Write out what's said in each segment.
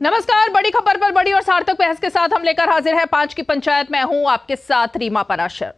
नमस्कार, बड़ी खबर पर बड़ी और सार्थक बहस के साथ हम लेकर हाजिर है पाँच की पंचायत मैं हूँ आपके साथ रीमा पराशर।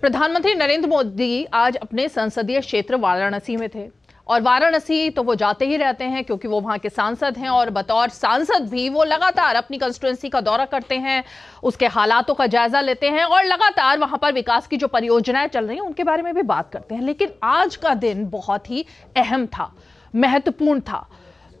प्रधानमंत्री नरेंद्र मोदी आज अपने संसदीय क्षेत्र वाराणसी में थे। और वाराणसी तो वो जाते ही रहते हैं क्योंकि वो वहाँ के सांसद हैं और बतौर सांसद भी वो लगातार अपनी कंस्टिट्युएंसी का दौरा करते हैं, उसके हालातों का जायजा लेते हैं और लगातार वहाँ पर विकास की जो परियोजनाएँ चल रही हैं, उनके बारे में भी बात करते हैं। लेकिन आज का दिन बहुत ही अहम था, महत्वपूर्ण था।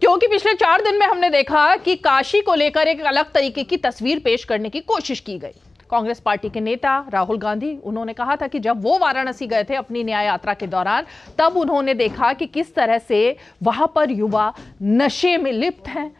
क्योंकि पिछले चार दिन में हमने देखा कि काशी को लेकर एक अलग तरीके की तस्वीर पेश करने की कोशिश की गई। कांग्रेस पार्टी के नेता राहुल गांधी, उन्होंने कहा था कि जब वो वाराणसी गए थे अपनी न्याय यात्रा के दौरान, तब उन्होंने देखा कि किस तरह से वहाँ पर युवा नशे में लिप्त हैं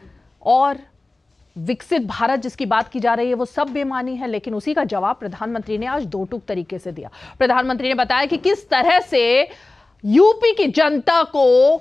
और विकसित भारत जिसकी बात की जा रही है, वो सब बेमानी है, लेकिन उसी का जवाब प्रधानमंत्री ने आज दो टूक तरीके से दिया। प्रधानमंत्री ने बताया कि किस तरह से यूपी की जनता को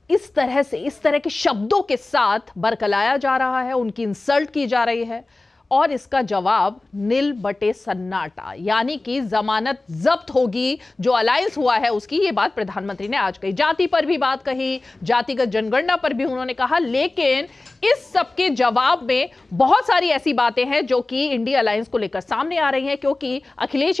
इस तरह से, इस तरह के शब्दों के साथ बरकलाया जा रहा है, उनकी इंसल्ट की जा रही है। और इसका जवाब नील बटे सन्नाटा, यानी कि जमानत जब्त होगी, जो अलायंस हुआ है, उसकी ये बात प्रधानमंत्री ने आज कही। जाति पर भी बात कही, जातिगत जनगणना पर भी उन्होंने कहा, लेकिन इस सबके जवाब में बहुत सारी ऐसी बातें हैं, जो कि इंडिया अलायंस को लेकर सामने आ रही हैं, क्योंकि अखिलेश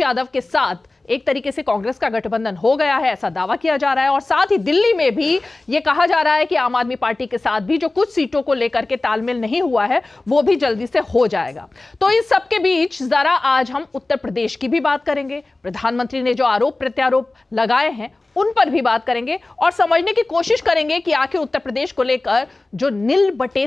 यादव के साथ एक तरीके से कांग्रेस का गठबंधन हो गया है, ऐसा दावा किया जा रहा है। और साथ ही दिल्ली में भी यह कहा जा रहा है कि आम आदमी पार्टी के साथ भी जो कुछ सीटों को लेकर के तालमेल नहीं हुआ है, वो भी जल्दी से हो जाएगा। तो इन सबके बीच जरा आज हम उत्तर प्रदेश की भी बात करेंगे। प्रधानमंत्री ने जो आरोप प्रत्यारोप लगाए हैं उन पर भी बात करेंगे और समझने की कोशिश करेंगे कि आखिर उत्तर प्रदेश को लेकर जो नील बटे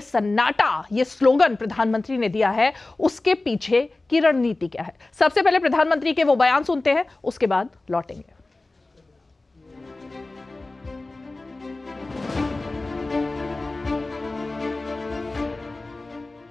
सन्नाटा, ये स्लोगन प्रधानमंत्री ने दिया है, उसके पीछे की रणनीति क्या है? सबसे पहले प्रधानमंत्री के वो बयान सुनते हैं, उसके बाद लौटेंगे।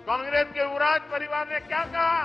कांग्रेस के युवराज परिवार ने क्या कहा?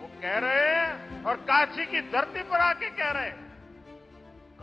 वो कह रहे हैं और काशी की धरती पर आके कह रहे हैं।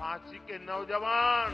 काशी के नौजवान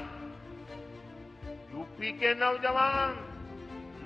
यूपी के नौजवान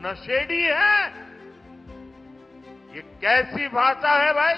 नशेड़ी है। ये कैसी भाषा है भाई?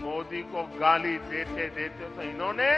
मोदी को गाली देते देते तो इन्होंने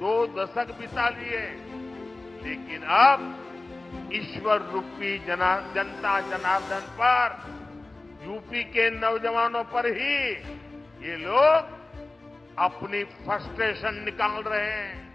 दो दशक बिता लिए। लेकिन अब ईश्वर रूपी जना, जनता जनार्दन पर यूपी के नौजवानों पर ही ये लोग अपनी फ्रस्ट्रेशन निकाल रहे हैं।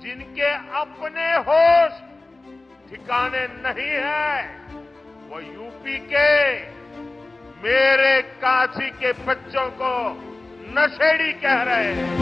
जिनके अपने होश ठिकाने नहीं है, वो यूपी के, मेरे काशी के बच्चों को नशेड़ी कह रहे हैं।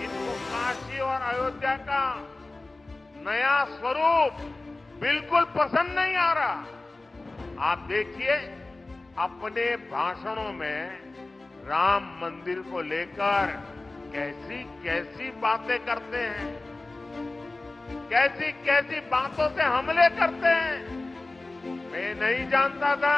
इनको काशी और अयोध्या का नया स्वरूप बिल्कुल पसंद नहीं आ रहा। आप देखिए, अपने भाषणों में राम मंदिर को लेकर कैसी कैसी बातें करते हैं। कैसी कैसी बातों से हमले करते हैं। मैं नहीं जानता था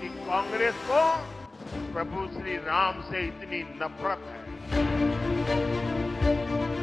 कि कांग्रेस को प्रभु श्री राम से इतनी नफरत है।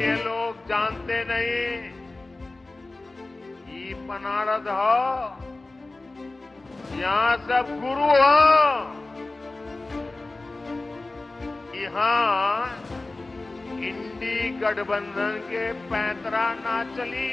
ये लोग जानते नहीं ये बनारस हो यहाँ सब गुरु हो। यहाँ इंडी गठबंधन के पैतरा ना चली।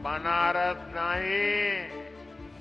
बनारस नहीं,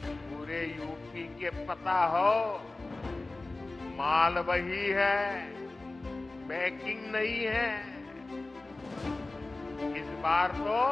पूरे यूपी के पता हो। माल वही है, पैकिंग नहीं है। इस बार तो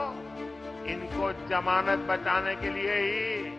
इनको जमानत बचाने के लिए ही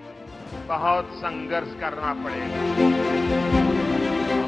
बहुत संघर्ष करना पड़ेगा।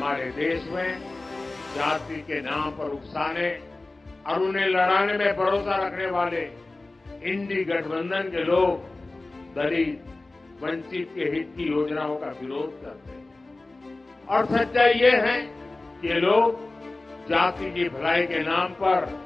हमारे देश में जाति के नाम पर उकसाने और उन्हें लड़ाने में भरोसा रखने वाले इंडी गठबंधन के लोग दलित, वंचित के हित की योजनाओं का विरोध करते हैं। और सच्चाई ये है कि ये लोग जाति की भलाई के नाम पर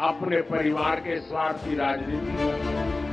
अपने परिवार के स्वार्थ की राजनीति करते हैं।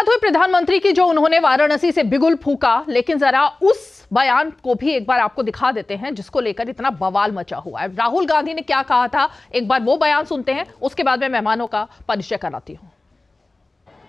बात हुई प्रधानमंत्री की, जो उन्होंने वाराणसी से बिगुल फूका, लेकिन जरा उस बयान को भी एक बार आपको दिखा देते हैं, जिसको लेकर इतना बवाल मचा हुआ है। राहुल गांधी ने क्या कहा था? एक बार वो बयान सुनते हैं, उसके बाद मैं मेहमानों का परिचय कराती हूँ।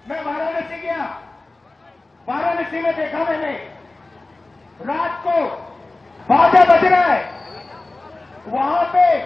मैं वाराणसी गया। वाराणसी में देखा मैंने। रात को बाजा बज रहा है। वहाँ पे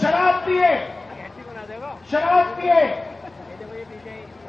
शराब पिए। शराब पिए।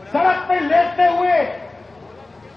सड़क पे लेटते हुए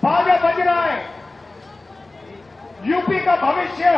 बाजा बज रहा है। यूपी का भविष्य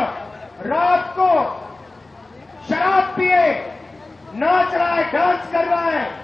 रात को शराब पिए, नाच रहा है, डांस कर रहा है।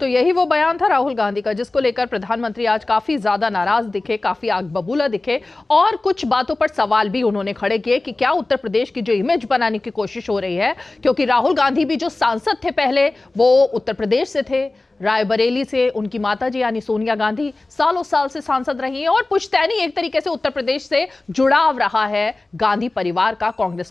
तो यही वो बयान था राहुल गांधी का, जिसको लेकर प्रधानमंत्री आज काफ़ी ज़्यादा नाराज़ दिखे, काफ़ी आग बबूला दिखे, और कुछ बातों पर सवाल भी उन्होंने खड़े किए कि क्या उत्तर प्रदेश की जो इमेज बनाने की कोशिश हो रही है, क्योंकि राहुल गांधी भी जो सांसद थे पहले, वो उत्तर प्रदेश से थे। रायबरेली से उनकी माताजी, यानी सोनिया गांधी, सालों साल से सांसद रही हैं और पुश्तैनी एक तरीके से उत्तर प्रदेश से जुड़ाव रहा है गांधी परिवार का, कांग्रेस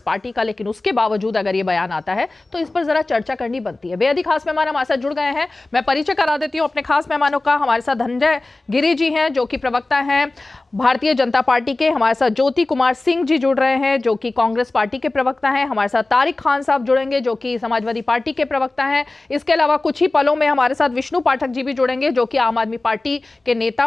पार्टी का। लेकिन उसके बावजूद अगर ये बयान आता है तो इस पर जरा चर्चा करनी बनती है। बेहद खास मेहमान हमारे साथ जुड़ गए हैं। मैं परिचय करा देती हूँ अपने खास मेहमानों का। हमारे साथ धनजय गिरी जी हैं, जो कि प्रवक्ता हैं। भारतीय जनता पार्टी के हमारे साथ ज्योति कुमार सिंह जी जुड़ रहे हैं, जो कि कांग्रेस पार्टी के प्रवक्ता हैं। हमारे साथ तारिक खान साहब जुड़ेंगे, जो कि समाजवादी पार्टी के प्रवक्ता हैं। इसके अलावा कुछ ही पलों में हमारे साथ विष्णु पाठक जी भी जुड़ेंगे, जो कि आम आदमी पार्टी के नेता,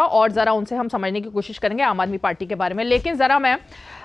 और जरा उनसे हम समझने की कोशिश करेंगे आम आदमी पार्टी के बारे में। लेकिन जरा मैं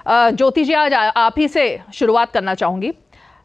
ज्योति जी, आज आप ही से शुरुआत करना चाहूँगी।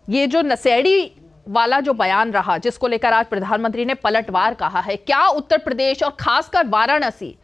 ये जो नशेड़ी वाला जो बयान रहा, जिसको लेकर आज प्रधानमंत्री ने पलटवार कहा है, क्या उत्तर प्रदेश और खासकर वाराणसी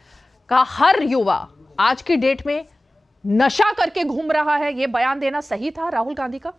का हर युवा आज की डेट में नशा करके घूम रहा है, ये बयान देना सही था राहुल गांधी का?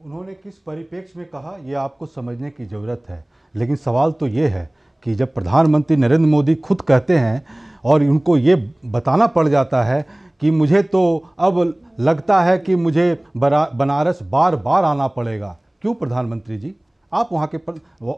उन्होंने किस परिप्रेक्ष्य में कहा, ये आपको समझने की ज़रूरत है। लेकिन सवाल तो ये है कि जब प्रधानमंत्री नरेंद्र मोदी खुद कहते हैं और उनको ये बताना पड़ जाता है कि मुझे तो अब लगता है कि मुझे बनारस बार बार आना पड़ेगा। क्यों प्रधानमंत्री जी? आप वहाँ के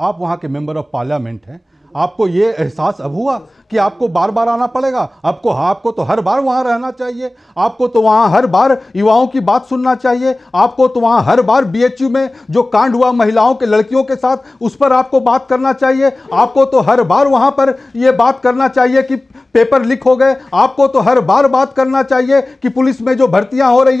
आप वहाँ के मेंबर ऑफ़ पार्लियामेंट हैं। आपको ये एहसास अब हुआ कि आपको बार बार आना पड़ेगा? आपको आपको तो हर बार वहाँ रहना चाहिए। आपको तो वहाँ हर बार युवाओं की बात सुनना चाहिए। आपको तो वहाँ हर बार बीएचयू में जो कांड हुआ महिलाओं के, लड़कियों के साथ, उस पर आपको बात करना चाहिए। आपको तो हर बार वहाँ पर ये बात करना चाहिए कि पेपर लीक हो गए। आपको तो हर बार बात करना चाहिए कि पुलिस में जो भर्तियाँ हो रही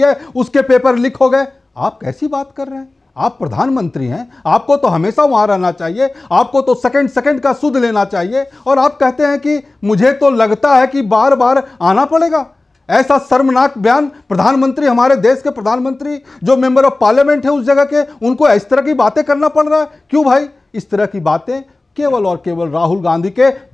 है, उसके पेपर लीक हो गए। आप कैसी बात कर रहे हैं? आप प्रधानमंत्री हैं, आपको तो हमेशा वहाँ रहना चाहिए, आपको तो सेकंड सेकंड का सुध लेना चाहिए, और आप कहते हैं कि मुझे तो लगता है कि बार बार आना पड़ेगा। ऐसा शर्मनाक बयान प्रधानमंत्री, हमारे देश के प्रधानमंत्री, जो मेंबर ऑफ़ पार्लियामेंट है उस जगह के, उनको इस तरह की बातें करना पड़ रहा है। क्यों भाई? इस तरह की बातें केवल और केवल राहुल गांधी के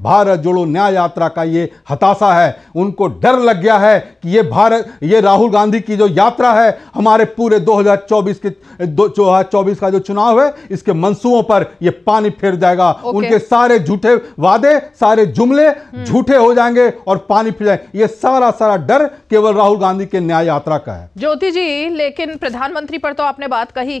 भारत जोड़ो न्याय यात्रा का ये हताशा है। उनको डर लग गया है कि ये भारत ये राहुल गांधी की जो यात्रा है हमारे पूरे 2024 के दो 2024 का जो चुनाव है इसके मंसूबों पर ये पानी फेर जाएगा। उनके सारे झूठे वादे सारे जुमले झूठे हो जाएँगे और पानी फिर जाएँगे। ये सारा सारा डर केवल राहुल गांधी के न्याय यात्रा का है। ज्योति जी लेकिन प्रधानमंत्री पर तो आपने बात कही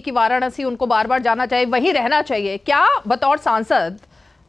कि वाराणसी उनको बार बार जाना चाहिए वहीं रहना चाहिए। क्या बतौर सांसद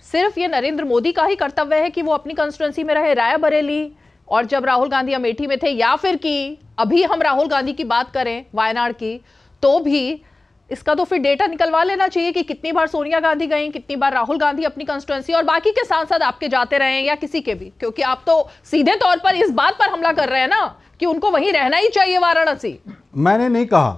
सिर्फ़ ये नरेंद्र मोदी का ही कर्तव्य है कि वो अपनी कंस्टिट्यूंसी में रहे रायबरेली और जब राहुल गांधी अमेठी में थे या फिर कि, अभी हम राहुल गांधी की बात करें, वायनाड की तो भी इसका तो फिर डेटा निकलवा लेना चाहिए कि कितनी बार सोनिया गांधी गई, कितनी बार राहुल गांधी अपनी कंस्टिट्यूंसी और बाकी के सांसद आपके जाते रहे या किसी के भी, क्योंकि आप तो सीधे तौर पर इस बात पर हमला कर रहे हैं ना। कि उनको वहीं रहना ही चाहिए वाराणसी। मैंने नहीं कहा।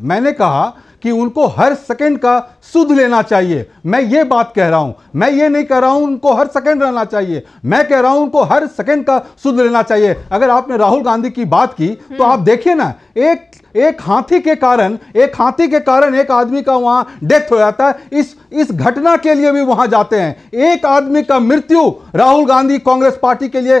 मैंने कहा कि उनको हर सेकंड का सुध लेना चाहिए। मैं ये बात कह रहा हूँ। मैं ये नहीं कह रहा हूँ उनको हर सेकंड रहना चाहिए। मैं कह रहा हूँ उनको हर सेकंड का सुध लेना चाहिए। अगर आपने राहुल गांधी की बात की तो आप देखिए ना एक एक हाथी के कारण, एक हाथी के कारण एक आदमी का वहाँ डेथ हो जाता है। इस इस घटना के लिए भी वहाँ जाते हैं। एक आदमी का मृत्यु राहुल गांधी कांग्रेस पार्टी के लिए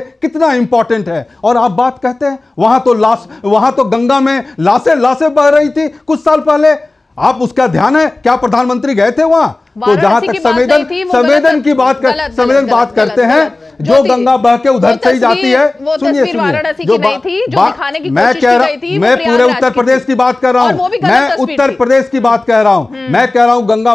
कितना इंपॉर्टेंट है। और आप बात कहते हैं, वहाँ तो लाश, वहाँ तो गंगा में लाशें लाशें बह रही थी कुछ साल पहले। आप उसका ध्यान है, क्या प्रधानमंत्री गए थे वहाँ? तो जहाँ तक संवेदन संवेदन की बात कर संवेदन बात करते हैं जो गंगा बह के उधर से ही जाती है सुनिए, सुनिए, जो नहीं थी, जो दिखाने की मैं कह रहा वो मैं पूरे उत्तर प्रदेश की बात कर रहा हूँ। मैं उत्तर प्रदेश की बात कह रहा हूँ। मैं कह रहा हूँ गंगा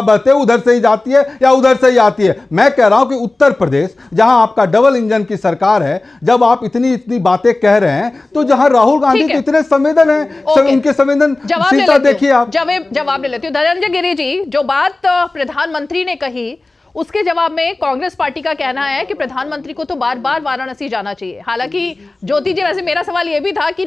बहते उधर से ही जाती है या उधर से ही आती है। मैं कह रहा हूँ कि उत्तर प्रदेश जहाँ आपका डबल इंजन की सरकार है जब आप इतनी इतनी बातें कह रहे हैं तो जहाँ राहुल गांधी के इतने संवेदन है उनके लेती देखिए आप। जवाब जवाब ले लेती हूँ। धनंजय गिरी जी जो बात अ, प्रधानमंत्री ने कही उसके जवाब में कांग्रेस पार्टी का कहना है कि प्रधानमंत्री को तो बार बार वाराणसी जाना चाहिए। हालाँकि ज्योति जी वैसे मेरा सवाल यह भी था कि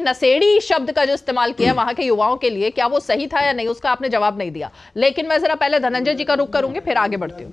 नशेड़ी शब्द का जो इस्तेमाल किया वहाँ के युवाओं के लिए क्या वो सही था या नहीं उसका आपने जवाब नहीं दिया। लेकिन मैं जरा पहले धनंजय जी का रुख करूँगी फिर आगे बढ़ती हूँ।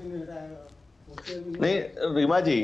नहीं रीमा जी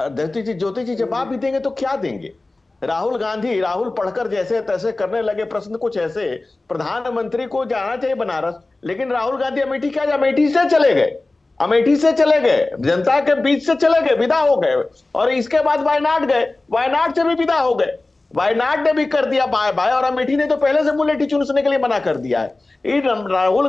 ज्योति जी ज्योति जी जवाब भी देंगे तो क्या देंगे? राहुल गांधी राहुल पढ़कर जैसे तैसे करने लगे प्रश्न कुछ ऐसे, प्रधानमंत्री को जाना चाहिए बनारस, लेकिन राहुल गांधी अमेठी क्या अमेठी से चले गए। अमेठी से चले गए। जनता के बीच से चले गए, विदा हो गए। और इसके बाद वायनाड गए। वायनाड से भी विदा हो गए। वायनाड ने भी कर दिया बाय बाय, और अमेठी ने तो पहले से मुलेठी चुनने के लिए मना कर दिया है। राहुल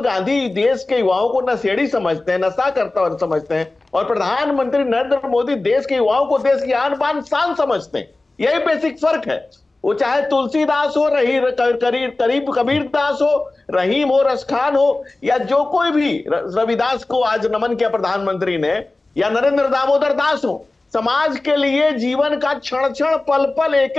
गांधी देश के युवाओं को नशेड़ी समझते हैं नशा करता समझते हैं, और प्रधानमंत्री नरेंद्र मोदी देश के युवाओं को देश की आन बान शान समझते हैं। यही बेसिक फ़र्क है। वो चाहे तुलसीदास हो, रही करीब करीब कबीर दास हो, रहीम हो, रसखान हो, या जो कोई भी रविदास को आज नमन किया प्रधानमंत्री ने, या नरेंद्र दामोदर दास हो, समाज के लिए जीवन का क्षण क्षण पल पल एक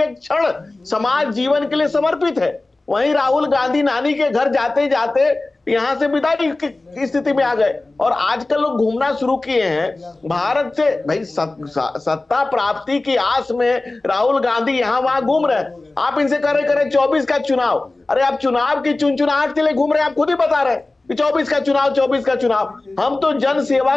एक क्षण समाज जीवन के लिए समर्पित है। वहीं राहुल गांधी नानी के घर जाते जाते यहाँ से विदाई की स्थिति में आ गए। और आजकल लोग घूमना शुरू किए हैं। भारत से भाई सत्ता प्राप्ति की आस में राहुल गांधी यहाँ वहाँ घूम रहे हैं। आप इनसे करे करे चौबीस का चुनाव। अरे आप चुनाव की चुनचुनाहट के लिए घूम रहे हैं, आप खुद ही बता रहे हैं कि चौबीस का चुनाव, चौबीस का चुनाव। हम तो जन सेवा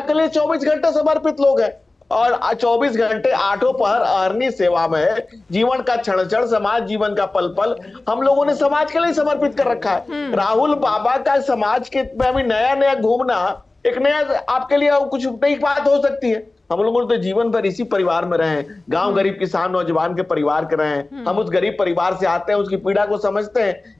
के लिए चौबीस घंटे समर्पित लोग हैं। और 24 घंटे आठों पहर अहरनी सेवा में जीवन का क्षण क्षण समाज जीवन का पल पल हम लोगों ने समाज के लिए समर्पित कर रखा है हम्म। राहुल बाबा का समाज के में अभी नया नया घूमना एक नया आपके लिए कुछ नई बात हो सकती है हम लोगों ने तो जीवन भर इसी परिवार में रहे गाँव हम्म। गरीब किसान नौजवान के परिवार के रहे हम्म। हम उस गरीब परिवार से आते हैं उसकी पीड़ा को समझते हैं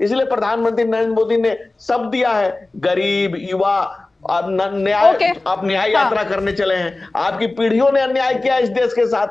इसलिए प्रधानमंत्री नरेंद्र मोदी ने सब दिया है गरीब युवा आप न्याय okay. आप न्याय हाँ। यात्रा करने चले हैं। आपकी पीढ़ियों ने अन्याय किया इस देश के साथ।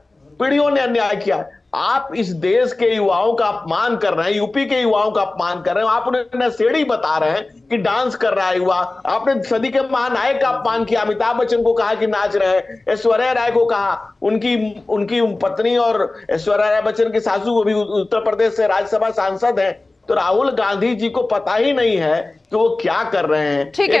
पीढ़ियों ने अन्याय किया। आप इस देश के युवाओं का अपमान कर रहे हैं यूपी के युवाओं का अपमान कर रहे हैं। आप उन्हें नशेड़ी बता रहे हैं कि डांस कर रहा है युवा। आपने सदी के महानायक का अपमान किया। अमिताभ बच्चन को कहा कि नाच रहे ऐश्वर्या राय को कहा। उनकी उनकी पत्नी और ऐश्वर्या राय बच्चन की सासू वो भी उत्तर प्रदेश से राज्यसभा सांसद है। तो राहुल गांधी जी को पता ही नहीं है कि वो क्या कर रहे हैं। ठीक है।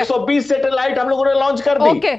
120 सैटेलाइट हम लोगों ने लॉन्च कर दी।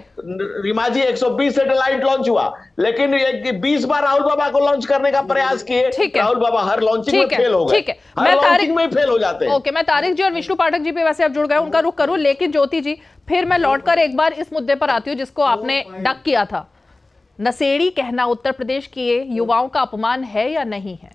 रीमा जी 120 सैटेलाइट लॉन्च हुआ। लेकिन एक 20 बार राहुल बाबा को लॉन्च करने का प्रयास किए राहुल बाबा हर लॉन्चिंग में फेल हो गए। ठीक है। मैं तारिक में फेल हो जाते हैं। ओके मैं तारिक जी और विष्णु पाठक जी पे वैसे अब जुड़ गए उनका रुख करूँ लेकिन ज्योति जी फिर मैं लौटकर एक बार इस मुद्दे पर आती हूँ जिसको आपने डक किया था। नशेड़ी कहना उत्तर प्रदेश के युवाओं का अपमान है या नहीं है?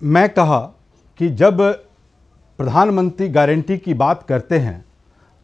मैं कहा कि जब प्रधानमंत्री गारंटी की बात करते हैं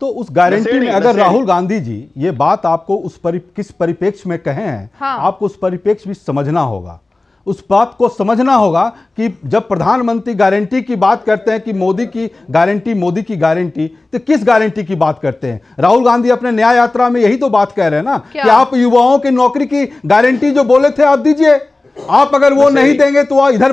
तो उस गारंटी में अगर राहुल गांधी जी ये बात आपको उस परि, किस परिप्रेक्ष्य में कहे हैं हाँ। आपको उस परिप्रेक्ष्य भी समझना होगा। उस बात को समझना होगा कि जब प्रधानमंत्री गारंटी की बात करते हैं कि मोदी की गारंटी मोदी की गारंटी तो किस गारंटी की बात करते हैं? राहुल गांधी अपने न्याय यात्रा में यही तो बात कह रहे हैं ना कि आप युवाओं की नौकरी की गारंटी जो बोले थे आप दीजिए। आप अगर वो नहीं देंगे तो इधर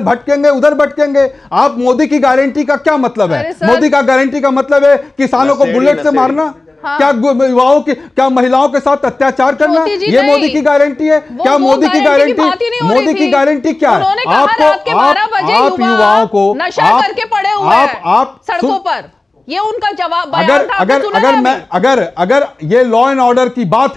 भटकेंगे उधर भटकेंगे। आप मोदी की गारंटी का क्या मतलब है? मोदी का गारंटी का मतलब है किसानों को बुलेट से मारना? हाँ। क्या युवाओं की क्या महिलाओं के साथ अत्याचार करना? ये मोदी की गारंटी है? क्या मोदी की गारंटी मोदी की गारंटी क्या है? आपको आप युवाओं को नशा करके पड़े हुए आप आप सड़कों पर। ये उनका जवाब अगर अगर अगर मैं अगर अगर ये लॉ एंड ऑर्डर की बात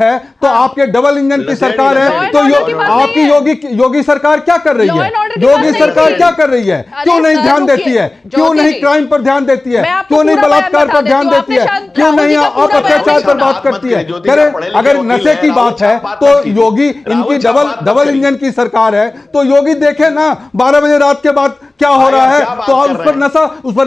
है तो हाँ। आपके डबल इंजन की सरकार है तो यो, आपकी योगी योगी सरकार क्या कर रही है? योगी सरकार क्या कर रही है? क्यों नहीं ध्यान देती है? क्यों नहीं क्राइम पर ध्यान देती है? क्यों नहीं बलात्कार पर ध्यान देती है? क्यों नहीं आप अत्याचार पर बात करती है? करें अगर नशे की बात है तो योगी इनकी डबल डबल इंजन की सरकार है। तो योगी देखे ना बारह बजे रात के बाद क्या हो रहा है? तो आप उस पर नशा उस पर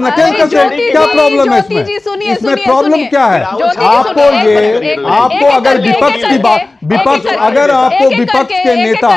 नकेल कैसे क्या प्रॉब्लम है इसमें? इसमें प्रॉब्लम क्या है? आपको ये आपको अगर विपक्ष की बात विपक्ष अगर आपको विपक्ष के नेता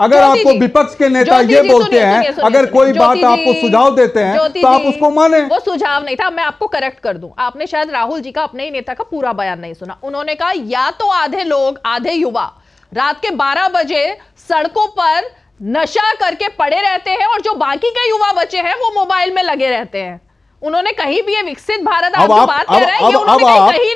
अगर आपको विपक्ष के नेता ये बोलते हैं अगर कोई बात आपको सुझाव देते हैं तो आप उसको माने। वो सुझाव नहीं था मैं आपको करेक्ट कर दूँ। आपने शायद राहुल जी का अपने ही नेता का पूरा बयान नहीं सुना। उन्होंने कहा या तो आधे लोग आधे युवा रात के 12 बजे सड़कों पर नशा करके पड़े रहते हैं और जो बाकी के युवा बच्चे हैं वो मोबाइल में लगे रहते हैं। उन्होंने कहीं भी ये विकसित भारत अब आप बात अब, अब, अब, आप कहीं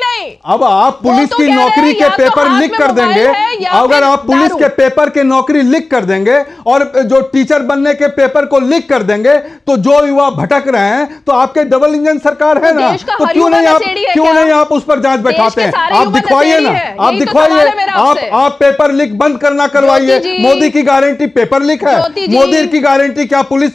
नहीं। अब आप पुलिस तो की नौकरी के पेपर तो लिख कर देंगे अगर आप पुलिस के पेपर के नौकरी लिख कर देंगे और जो टीचर बनने के पेपर को लिख कर देंगे तो जो युवा भटक रहे हैं तो आपके डबल इंजन सरकार है ना? तो क्यों नहीं आप क्यों नहीं आप उस पर जाँच बैठाते हैं? आप दिखवाइए ना आप तो दिखवाइए आप आप पेपर लिख बंद करना करवाइए। मोदी की गारंटी पेपर लिख है। मोदी की गारंटी क्या? पुलिस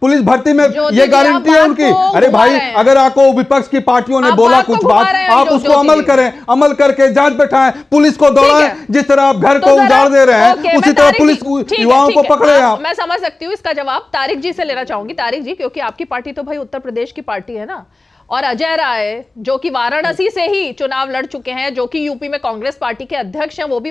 पुलिस भर्ती में ये गारंटी है उनकी? अरे भाई अगर आपको विपक्ष की पार्टियों ने बोला कुछ बात आप उसको अमल करें अमल करके जाँच बैठाएँ पुलिस को दौड़ाएँ जिस तरह आप घर तो को उजाड़ दे रहे हैं उसी तरह पुलिस युवाओं को पकड़े आप- आप। मैं समझ सकती हूँ इसका जवाब। तारिक जी से लेना चाहूँगी। तारिक जी क्योंकि आपकी पार्टी तो भाई उत्तर प्रदेश की पार्टी है ना। और अजय राय जो कि वाराणसी से ही चुनाव लड़ चुके हैं जो कि यूपी में कांग्रेस पार्टी के अध्यक्ष हैं वो भी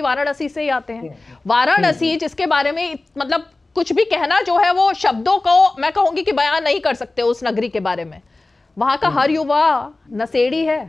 वाराणसी से ही आते हैं। वाराणसी जिसके बारे में मतलब कुछ भी कहना जो है वो शब्दों को मैं कहूँगी कि बयान नहीं कर सकते उस नगरी के बारे में। वहाँ का हर युवा नशेड़ी है।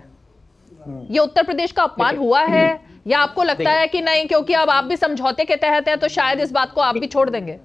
ये उत्तर प्रदेश का अपमान हुआ है या आपको लगता है कि नहीं क्योंकि अब आप भी समझौते के तहत हैं तो शायद इस बात को आप भी छोड़ देंगे।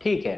ठीक है।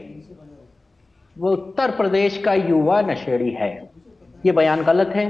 वो उत्तर प्रदेश का युवा नशेड़ी है। ये बयान गलत है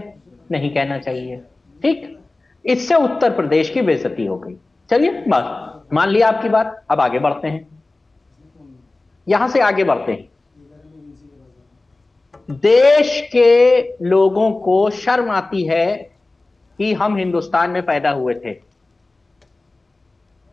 नहीं कहना चाहिए। ठीक? इससे उत्तर प्रदेश की बेइज्जती हो गई। चलिए बस। मान लिया आपकी बात। अब आगे बढ़ते हैं। यहाँ से आगे बढ़ते हैं। देश के लोगों को शर्म आती है कि हम हिंदुस्तान में पैदा हुए थे।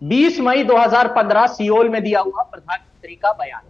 20 मई 2015 सियोल में दिया हुआ प्रधानमंत्री का बयान।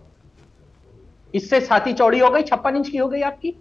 इससे छाती चौड़ी हो गई, छप्पन इंच की हो गई आपकी।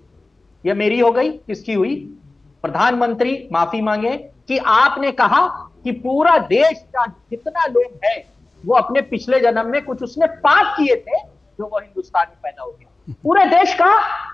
या मेरी हो गई, किसकी हुई? प्रधानमंत्री, माफ़ी मांगे कि आपने कहा कि पूरा देश का जितना लोग है, वो अपने पिछले जन्म में कुछ उसने पाप किए थे, जो वो हिंदुस्तान में पैदा हो गया। पूरे देश का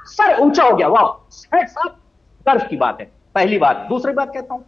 सर ऊँचा हो गया। वाह गर्व की बात है। पहली बात। दूसरी बात कहता हूँ,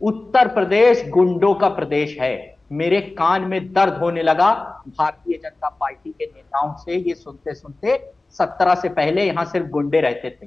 उत्तर प्रदेश गुंडों का प्रदेश है। मेरे कान में दर्द होने लगा। भारतीय जनता पार्टी के नेताओं से ये सुनते सुनते सत्रह से पहले यहाँ सिर्फ़ गुंडे रहते थे।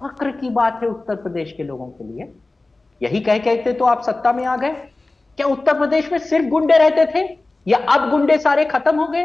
फक्र की बात है उत्तर प्रदेश के लोगों के लिए। यही कह कहते तो आप सत्ता में आ गए। क्या उत्तर प्रदेश में सिर्फ़ गुंडे रहते थे या अब गुंडे सारे खत्म हो गए?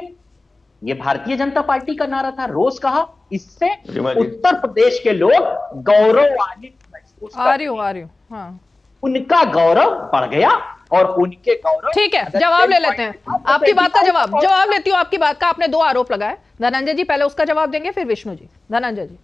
ये भारतीय जनता पार्टी का नारा था रोज कहा। इससे उत्तर प्रदेश के लोग गौरवान्वित महसूस आ रही हूँ आ रही हूँ हाँ। उनका गौरव बढ़ गया और उनके गौरव ठीक है जवाब ले लेते हैं। तो आपकी बात का जवाब जवाब लेती हूँ आपकी बात का आपने दो आरोप लगाए। धनंजय जी पहले उसका जवाब देंगे फिर विष्णु जी। धनंजय जी।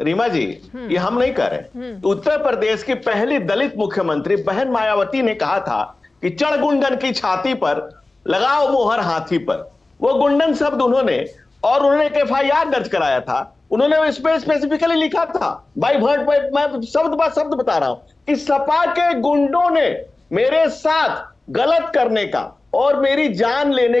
रीमा जी ये हम नहीं कर रहे। उत्तर प्रदेश की पहली दलित मुख्यमंत्री बहन मायावती ने कहा था कि चढ़ गुंडन की छाती पर लगाओ मोहर हाथी पर। वो गुंडन शब्द उन्होंने और उन्होंने एक एफ़ दर्ज कराया था। उन्होंने इस पे स्पेसिफिकली लिखा था। बाई वर्ड बाई मैं शब्द बाय शब्द बता रहा हूँ। कि सपा के गुंडों ने मेरे साथ गलत करने का और मेरी जान लेने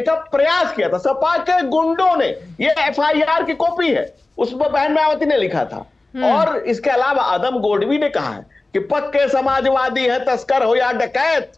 का प्रयास किया था। सपा के गुंडों ने ये एफआईआर की कॉपी है। उस पर बहन मायावती ने लिखा था। और इसके अलावा आदम गोडवी ने कहा है कि पक्के समाजवादी है तस्कर हो या डकैत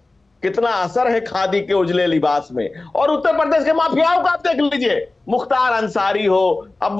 कितना असर है खादी के उजले लिबास में। और उत्तर प्रदेश के माफियाओं का आप देख लीजिए। मुख्तार अंसारी हो अब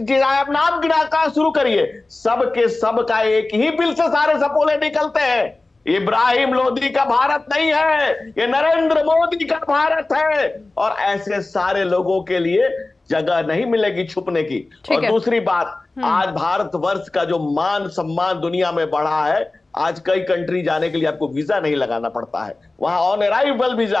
आप नाम का शुरू करिए? सब के सब का एक ही बिल से सारे सपोले निकलते हैं। इब्राहिम लोधी का भारत नहीं है ये नरेंद्र मोदी का भारत है। और ऐसे सारे लोगों के लिए जगह नहीं मिलेगी छुपने की। और दूसरी बात आज भारत वर्ष का जो मान सम्मान दुनिया में बढ़ा है आज कई कंट्री जाने के लिए आपको वीज़ा नहीं लगाना पड़ता है। वहाँ ऑन अराइवल वीज़ा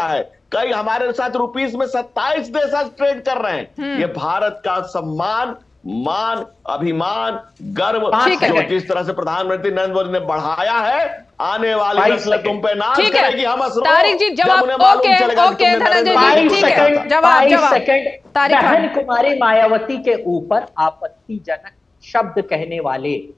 है। कई हमारे साथ रुपीस में 27 देश आज ट्रेड कर रहे हैं। ये भारत का सम्मान मान अभिमान गर्व जो जिस तरह से प्रधानमंत्री नरेंद्र मोदी ने बढ़ाया है आने वाली नस्ल तुम पे है। करेगी हम असरो। तारिक जी, जवाब- ओके, ओके, धनंजय जी, ठीक है। जवाब, जवाब। सेकंड। तारिक बहन कुमारी मायावती के ऊपर आपत्तिजनक शब्द कहने वाले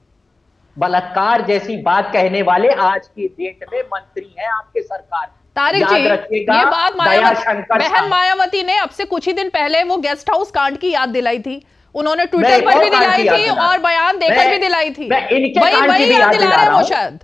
बलात्कार जैसी बात कहने वाले आज की डेट में मंत्री हैं आपके सरकार। तारिक जी ये बात मायावती बहन मायावती ने अब से कुछ ही दिन पहले वो गेस्ट हाउस कांड की याद दिलाई थी। उन्होंने ट्विटर पर भी दिलाई थी और बयान देकर भी दिलाई थी। वही वही याद दिला रहे हैं शायद।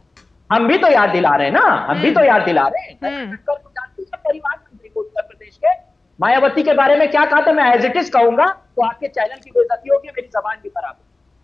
हम भी तो याद दिला रहे हैं ना। हम भी तो याद दिला रहे हैं। हम्म। को है परिवार मंत्री को उत्तर प्रदेश के। मायावती के बारे में क्या कहा था? मैं एज इट इज़ कहूँगा तो आपके चैनल की बेइज्जती होगी मेरी जबान भी खराब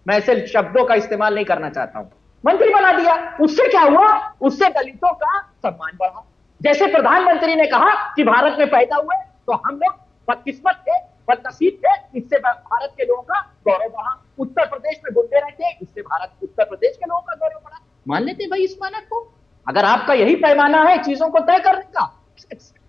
मैं ऐसे शब्दों का इस्तेमाल नहीं करना चाहता हूँ। मंत्री बना दिया। उससे क्या हुआ? उससे दलितों का सम्मान बढ़ा। जैसे प्रधानमंत्री ने कहा कि भारत में पैदा हुए तो हम लोग बदकिस्मत थे बदनसीब थे। इससे भारत के लोगों का गौरव बढ़ा। उत्तर प्रदेश में गुंडे रहते इससे भारत उत्तर प्रदेश के लोगों का गौरव बढ़ा। मान लेते भाई इस मानक को। अगर आपका यही पैमाना है चीज़ों को तय करने का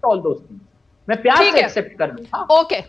ऑल दोस्त मैं प्यार से एक्सेप्ट कर लूँगा। ओके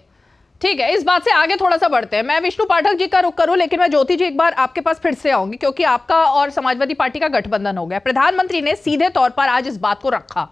ठीक है, इस बात से आगे थोड़ा सा बढ़ते हैं। मैं विष्णु पाठक जी का रुख करूँ, लेकिन मैं ज्योति जी एक बार आपके पास फिर से आऊँगी, क्योंकि आपका और समाजवादी पार्टी का गठबंधन हो गया। प्रधानमंत्री ने सीधे तौर पर आज इस बात को रखा।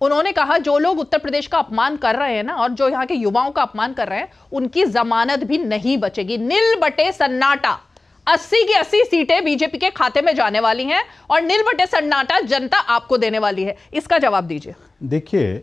उन्होंने कहा, जो लोग उत्तर प्रदेश का अपमान कर रहे हैं ना, और जो यहाँ के युवाओं का अपमान कर रहे हैं, उनकी जमानत भी नहीं बचेगी। नील बटे सन्नाटा। 80 की 80 सीटें बीजेपी के खाते में जाने वाली हैं, और नील बटे सन्नाटा जनता आपको देने वाली है। इसका जवाब दीजिए। देखिए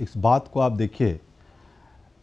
इस बात को आप देखिए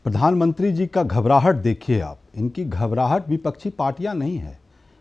प्रधानमंत्री जी का घबराहट देखिए आप। इनकी घबराहट विपक्षी पार्टियाँ नहीं है।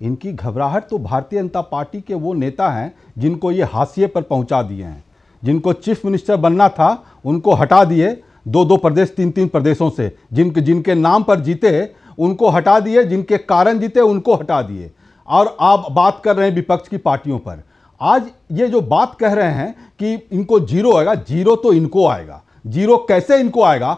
इनकी घबराहट तो भारतीय जनता पार्टी के वो नेता हैं जिनको ये हाशिए पर पहुँचा दिए हैं। जिनको चीफ मिनिस्टर बनना था, उनको हटा दिए दो दो प्रदेश तीन तीन प्रदेशों से। जिन जिनके नाम पर जीते, उनको हटा दिए, जिनके कारण जीते, उनको हटा दिए। और आप बात कर रहे हैं विपक्ष की पार्टियों पर। आज ये जो बात कह रहे हैं कि इनको ज़ीरो आएगा, ज़ीरो तो इनको आएगा। ज़ीरो कैसे इनको आएगा?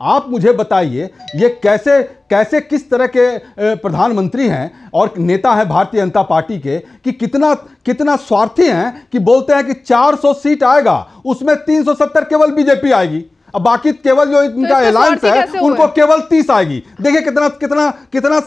आप मुझे बताइए, ये कैसे कैसे किस तरह के प्रधानमंत्री हैं और नेता हैं भारतीय जनता पार्टी के, कि कितना कितना स्वार्थी हैं कि बोलते हैं कि 400 सीट आएगा, उसमें 370 केवल बीजेपी आएगी। अब बाकी केवल जो इनका अलायंस स्वार्थी है उनको केवल 30 आएगी। देखिए कितना कितना कितना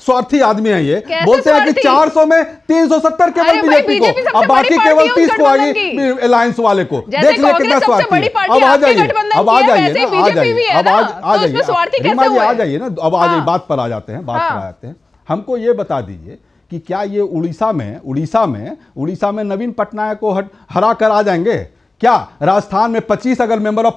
स्वार्थी आदमी है ये। बोलते हैं कि स्वार्थी? 400 में 370 केवल बीजेपी को। अब बाकी केवल पार्टी 30 उस को आएगी अलायंस वाले को। देख लिया कितना स्वार्थी। अब आ जाइए अब आ जाइए ना आ जाइए अब ना, आ तो जाइए। आ जाइए ना अब आ जाइए हाँ। बात पर आ जाते हैं बात पर हाँ। आ जाते हैं। हमको ये बता दीजिए कि क्या ये उड़ीसा में उड़ीसा में उड़ीसा में नवीन पटनायक को हरा कर आ जाएँगे? क्या राजस्थान में 25 अगर मेंबर ऑफ़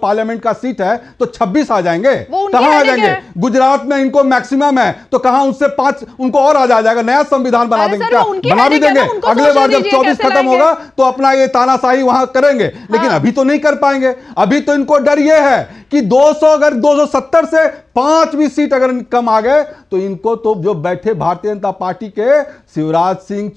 पार्लियामेंट का सीट है तो 26 आ जाएँगे। कहाँ आ जाएँगे? गुजरात में इनको मैक्सिमम है तो कहाँ उससे पाँच उनको और आ जाएगा नया संविधान बना देंगे। क्या बना भी देंगे? अगले बार जब 24 खत्म होगा तो अपना ये तानाशाही वहाँ करेंगे। लेकिन हाँ। अभी तो नहीं कर पाएँगे। अभी तो इनको डर ये है कि 200 अगर 270 से पाँच भी सीट अगर कम आ गए तो इनको तो जो बैठे भारतीय जनता पार्टी के शिवराज सिंह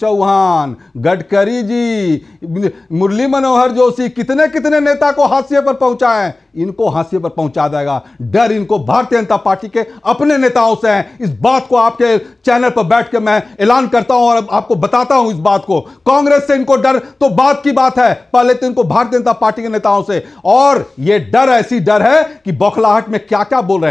चौहान गडकरी जी मुरली मनोहर जोशी कितने कितने कितने नेता को हाशिए पर पहुँचा है? इनको हाशिए पर पहुँचा देगा। डर इनको भारतीय जनता पार्टी के अपने नेताओं से है। इस बात को आपके चैनल पर बैठ के मैं ऐलान करता हूँ और आपको बताता हूँ इस बात को। कांग्रेस से इनको डर तो बात की बात है पहले तो इनको भारतीय जनता पार्टी के नेताओं से। और ये डर ऐसी डर है कि बौखलाहट में क्या क्या बोल रहे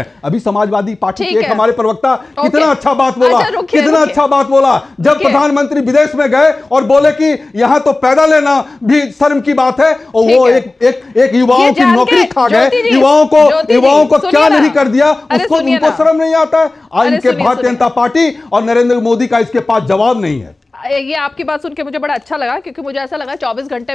हैं। अभी समाजवादी पार्टी के एक हमारे प्रवक्ता कितना अच्छा बात बोला। अच्छा, कितना अच्छा बात बोला। जब प्रधानमंत्री विदेश में गए और बोले कि यहाँ तो पैदा लेना भी शर्म की बात है। और वो एक एक एक युवाओं की नौकरी खा गए। युवाओं को युवाओं को क्या नहीं कर दिया? उसको उनको शर्म नहीं आता है? इनके भारतीय जनता पार्टी और नरेंद्र मोदी का इसके पास जवाब नहीं है। ये आपकी बात सुन के मुझे बड़ा अच्छा लगा क्योंकि मुझे ऐसा लगा 24 घंटे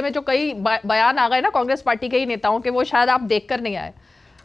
में जो कई बयान आ गए ना कांग्रेस पार्टी के ही नेताओं के वो शायद आप देखकर नहीं आए।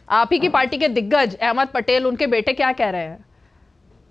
आप ही की पार्टी के दिग्गज अहमद पटेल उनके बेटे क्या कह रहे हैं?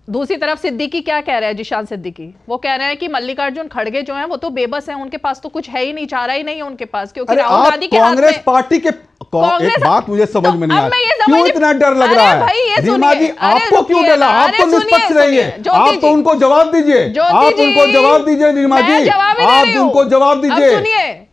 दूसरी तरफ़ सिद्दीकी क्या कह रहे हैं जिशान सिद्दीकी? वो कह रहे हैं कि मल्लिकार्जुन खड़गे जो हैं वो तो बेबस हैं उनके पास तो कुछ है ही नहीं चारा ही नहीं है उनके पास क्योंकि राहुल गांधी के कांग्रेस पार्टी के कांग्रेस- एक बात मुझे समझ तो में नहीं आ रही क्यों इतना डर लग रहा है? रीमा जी आपको क्यों रुकिए डर? ना, आप तो निष्पक्ष रहिए आप तो उनको जवाब दीजिए। आप उनको जवाब दीजिए रीमा जी। आप उनको जवाब दीजिए। सुनिए।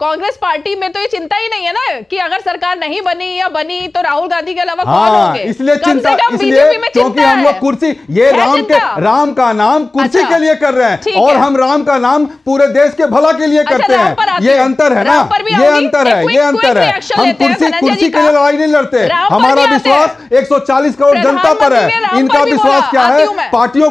कांग्रेस पार्टी में तो ये चिंता ही नहीं है ना कि अगर सरकार नहीं बनी या बनी तो राहुल गांधी के अलावा हाँ, कौन होंगे? इसलिए चिंता इसलिए क्योंकि हम लोग कुर्सी ये राम के राम का नाम कुर्सी अच्छा, के लिए कर रहे हैं और है। हम राम का नाम पूरे देश के भला के लिए अच्छा, करते हैं। ये अंतर है ना? ये अंतर है ये अंतर है। हम कुर्सी कुर्सी के लिए लड़ाई नहीं लड़ते। हमारा विश्वास हैं। 140 करोड़ जनता पर है। इनका विश्वास क्या है? पार्टियों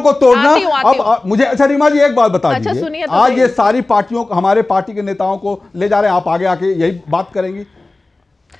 को तोड़ना। अब मुझे अच्छा रीमा जी एक बात बता अच्छा, दीजिए। तो आज ये सारी पार्टियों हमारे पार्टी के नेताओं को ले जा रहे हैं आप आगे आके यही बात करेंगी।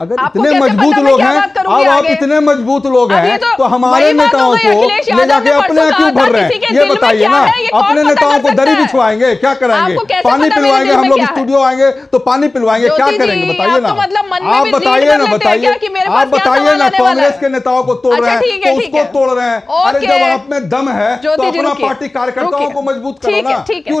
अगर इतने मज़बूत लोग हैं अब आप इतने मज़बूत लोग हैं तो तो हमारे नेताओं को ले जाके अपने क्यों भर रहे हैं? ये बताइए ना अपने नेताओं को दरी बिछवाएँगे क्या कैसे पानी पिलवाएँगे हम लोग स्टूडियो आएँगे तो पानी पिलवाएँगे क्या करेंगे? बताइए ना तो मतलब आप बताइए ना बताइए। क्या कि मेरे पास आप बताइए ना कांग्रेस के नेताओं को तोड़ अच्छा, रहे हैं तो उसको तोड़ रहे हैं। अरे जब आप में दम है तो अपना पार्टी कार्यकर्ताओं को मज़बूत करो ना। क्यों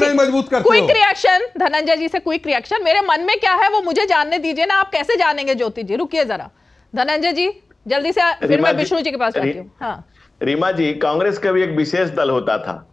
नहीं मज़बूत करते क्विक रिएक्शन धनंजय जी से क्विक रिएक्शन मेरे मन में क्या है? वो मुझे जानने दीजिए ना आप कैसे जानेंगे ज्योति जी रुकिए जरा। धनंजय जी जल्दी से फिर मैं विष्णु जी के पास जाती हूँ। हाँ। रीमा जी कांग्रेस का भी एक विशेष दल होता था।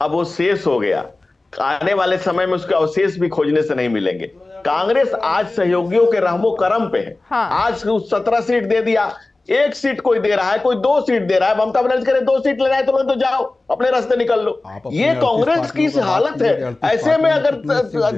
अब वो शेष हो गया। आने वाले समय में उसके अवशेष भी खोजने से नहीं मिलेंगे। कांग्रेस आज सहयोगियों के रहमो करम पे है। हाँ। आज सत्रह सीट दे दिया। एक सीट कोई दे रहा है कोई दो सीट दे रहा है। ममता बनर्जी करे दो सीट ले रहा है तो तो जाओ अपने रास्ते निकल लो। ये कांग्रेस की बात हालत है। ऐसे में अगर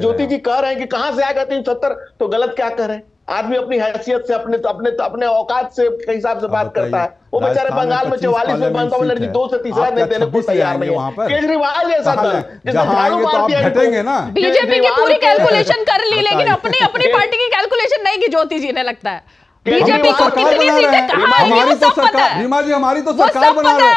ज्योति जी कह रहे हैं कि कहाँ से आएगा तीन सत्तर तो गलत क्या कर रहे हैं? आदमी अपनी हैसियत से अपने अपने अपने औकात से के हिसाब से बात करता है। वो बेचारे बंगाल में चौवालीस में ममता लड़की दो से तीसरा नहीं देने को तैयार नहीं है। केजरीवाल जैसा था दल जाए? जैसे झाड़ू मार तो मारती आप घटेंगे ना। बीजेपी की पूरी कैलकुलेशन कर ली लेकिन अपनी अपनी पार्टी की कैलकुलेशन नहीं की ज्योति जी ने लगता है। बीजेपी को सरकार कितनी बना रहे सीटें हैं। कहाँ आई हमारी तो सरकार है? रीमा जी हमारी तो सरकार बना रहे हैं।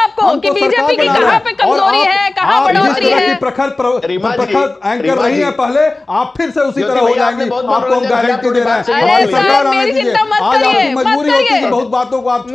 आपको हम कि तो बीजेपी सरकार की बना कहाँ रहे पे और कमज़ोरी है, कहाँ बढ़ोतरी है। की प्रखर प्रखर एंकर रही है पहले आप फिर से उसी तरह हो जाएँगी। आपको हम गारंटी दे रहे हैं। हमारी सरकार आने दीजिए मेरी चिंता मत आज करिए, आपकी मजबूरी होती है। बहुत बातों को आप हैं।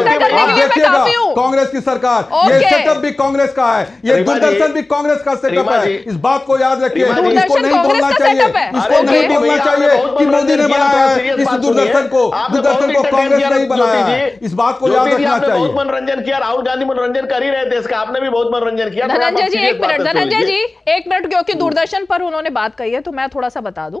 आप देखिएगा कांग्रेस की सरकार ये। सेटअप भी कांग्रेस का है ये दूरदर्शन भी कांग्रेस का सेटअप है। इस बात को याद रखिए इसको नहीं बोलना चाहिए इसको नहीं बोलना चाहिए कि मोदी ने बनाया है इस दूरदर्शन को आपने दूरदर्शन को कांग्रेस नहीं बनाया है। इस बात को याद रखना आपने बहुत मनोरंजन किया राहुल गांधी मनोरंजन कर ही रहे थे इसका आपने भी बहुत मनोरंजन किया। धनंजय जी एक मिनट धनंजय जी एक मिनट क्योंकि दूरदर्शन पर उन्होंने बात कही है तो मैं थोड़ा सा बता दूँ।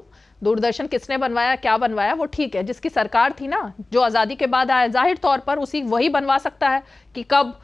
दूरदर्शन किसने बनवाया क्या बनवाया वो ठीक है जिसकी सरकार थी ना जो आज़ादी के बाद आया ज़ाहिर तौर पर उसी वही बनवा सकता है कि कब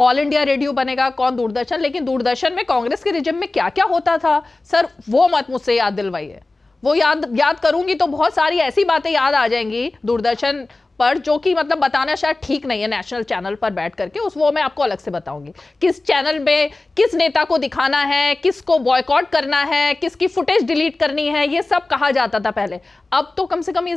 ऑल इंडिया रेडियो बनेगा कौन दूरदर्शन लेकिन दूरदर्शन में कांग्रेस के रिजिम में क्या क्या होता था सर वो मत मुझसे याद दिलवाइए। वो याद याद करूँगी तो बहुत सारी ऐसी बातें याद आ जाएँगी दूरदर्शन पर जो कि मतलब बताना शायद ठीक नहीं है नेशनल चैनल पर बैठ करके। उस वो मैं आपको अलग से बताऊँगी। किस चैनल में किस नेता को दिखाना है, किसको बॉयकॉट करना है, किसकी फुटेज डिलीट करनी है, ये सब कहा जाता था पहले। अब तो कम से कम ये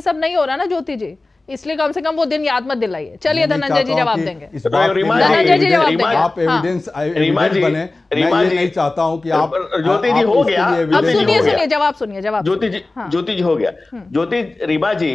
सब नहीं हो रहा ना, ज्योति जी? इसलिए कम से कम वो दिन याद मत दिलाइए। चलिए धनंजय जी जवाब देंगे। धनंजय जी जवाब देंगे। आप हाँ। एविडेंस एविडेंस बने। मैं ये नहीं चाहता हूँ कि आप ज्योति जी हो गया। अब सुनिए हो। सुनिए जवाब सुनिए जवाब ज्योति जी हाँ। ज्योति जी हो गया। ज्योति रीमा जी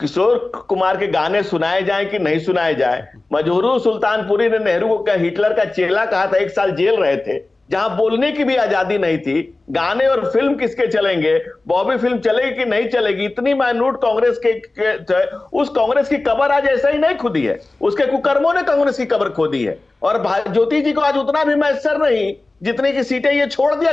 किशोर कुमार के गाने सुनाए जाएँ कि नहीं सुनाए जाए? मजहरू सुल्तानपुरी ने नेहरू को क्या हिटलर का चेला कहा था? एक साल जेल रहे थे। जहाँ बोलने की भी आज़ादी नहीं थी गाने और फ़िल्म किसके चलेंगे बॉबी फ़िल्म चलेगी कि नहीं चलेगी इतनी माइनूट कांग्रेस के, के उस कांग्रेस की कबर आज ऐसा ही नहीं खुदी है उसके कुकर्मों ने कांग्रेस की कबर खोदी है। और ज्योति जी को आज उतना भी मैसर नहीं जितने की सीटें ये छोड़ दिया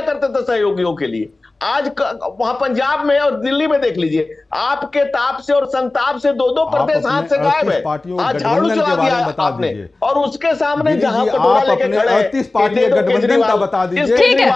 करते थे सहयोगियों के लिए। आज वहाँ पंजाब में और दिल्ली में देख लीजिए। आपके ताप से और संताप से दो दो प्रदेश हाथ से गायब है। पार्टियों आज झाड़ू चला दिया आपने। और उसके सामने जहाँ कटोरा लेके खड़े हैं 38 कि पार्टी दे दो गठबंधन केजरीवाल का बता दीजिए, ठीक है।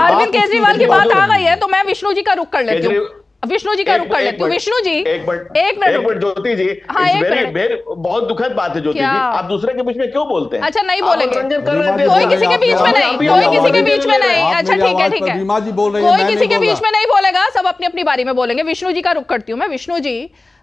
अरविंद केजरीवाल की बात आ गई है तो मैं विष्णु जी का रुख कर लेती हूँ। विष्णु जी का रुख कर लेते हूँ। विष्णु जी एक मिनट एक मिनट ज्योति जी हाँ, एक मिनट। बहुत दुखद बात है ज्योति जी। आप दूसरे के बीच में क्यों बोलते हैं? अच्छा, नहीं बोलेंगे। कोई किसी के बीच में नहीं कोई किसी के बीच में नहीं। अच्छा ठीक है ठीक है। रीमा जी बोल रही है, कोई किसी के बीच में नहीं बोलेगा सब अपनी अपनी बारी में बोलेंगे। विष्णु जी का रुख करती हूँ मैं विष्णु जी।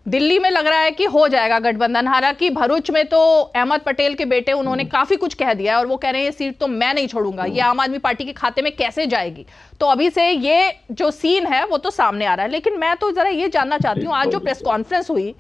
दिल्ली में लग रहा है कि हो जाएगा गठबंधन। हालाँकि भरूच में तो अहमद पटेल के बेटे उन्होंने काफ़ी कुछ कह दिया है और वो कह रहे हैं ये सीट तो मैं नहीं छोड़ूँगा। ये आम आदमी पार्टी के खाते में कैसे जाएगी? तो अभी से ये जो सीन है वो तो सामने आ रहा है। लेकिन मैं तो जरा ये जानना चाहती हूँ आज जो प्रेस कॉन्फ्रेंस हुई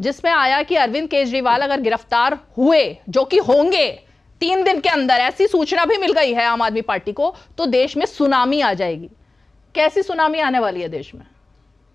जिसमें आया कि अरविंद केजरीवाल अगर गिरफ़्तार हुए जो कि होंगे तीन दिन के अंदर ऐसी सूचना भी मिल गई है आम आदमी पार्टी को तो देश में सुनामी आ जाएगी। कैसी सुनामी आने वाली है देश में?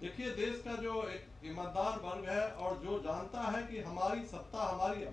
देखिए देश का जो एक ईमानदार वर्ग है और जो जानता है कि हमारी सत्ता हमारी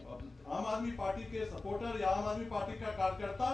आम आदमी पार्टी के सपोर्टर या आम आदमी पार्टी का कार्यकर्ता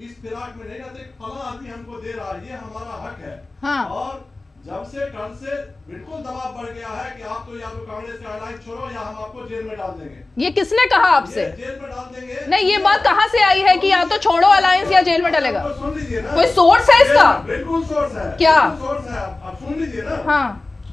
इस फिराक में नहीं रहते फला आदमी हमको दे रहा है ये हमारा हक है। हाँ। और जब से कल से बिल्कुल दबाव बढ़ गया है कि आप तो या तो कांग्रेस का अलायंस छोड़ो या हम आपको जेल में डाल देंगे। ये किसने कहा आपसे? जेल में डाल देंगे। नहीं ये बात कहाँ से आई है कि या तो छोड़ो अलायंस या जेल में डालेगा? तो सुन लीजिए ना। कोई सोर्स है इसका? बिल्कुल सोर्स है। क्या? सोर्स है। आप आप सुन लीजिए ना। हाँ।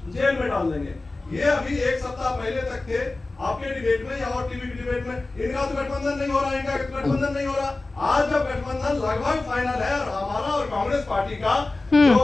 जेल में डाल देंगे। ये अभी एक सप्ताह पहले तक थे। आपके डिबेट में या और टीवी की डिबेट में इनका तो गठबंधन नहीं हो रहा इनका गठबंधन नहीं हो रहा। आज जब गठबंधन लगभग फाइनल है और हमारा और कांग्रेस पार्टी का जो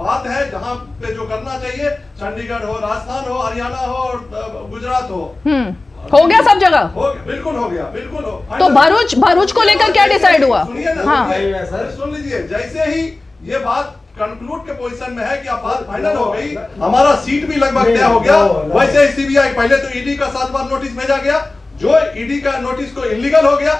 बात है जहाँ पे जो करना चाहिए चंडीगढ़ हो राजस्थान हो हरियाणा हो और गुजरात हो। हम्म। हो गया सब जगह? हो गया बिल्कुल हो गया बिल्कुल हो। तो भरूच भरूच को लेकर क्या डिसाइड हुआ? सुनिए ना हाँ। सुनिए, सुन लीजिए जैसे ही ये बात कंक्लूड के पोजीशन में है कि अब बात फाइनल हो गई। हमारा सीट भी लगभग तय हो गया। वैसे ही सीबीआई पहले तो ईडी का सात बार नोटिस भेजा गया। जो ईडी का नोटिस को इलीगल हो गया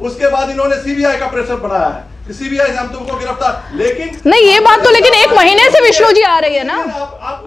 उसके बाद इन्होंने सीबीआई का प्रेशर बढ़ाया है। सीबीआई से हम तुमको गिरफ़्तार लेकिन नहीं ये बात तो लेकिन एक महीने से विष्णु जी आ रही है ना? आप,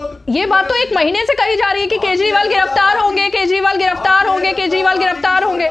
तो- ये बात तो एक महीने से कही जा रही है कि केजरीवाल गिरफ़्तार होंगे केजरीवाल गिरफ़्तार होंगे केजरीवाल गिरफ़्तार होंगे।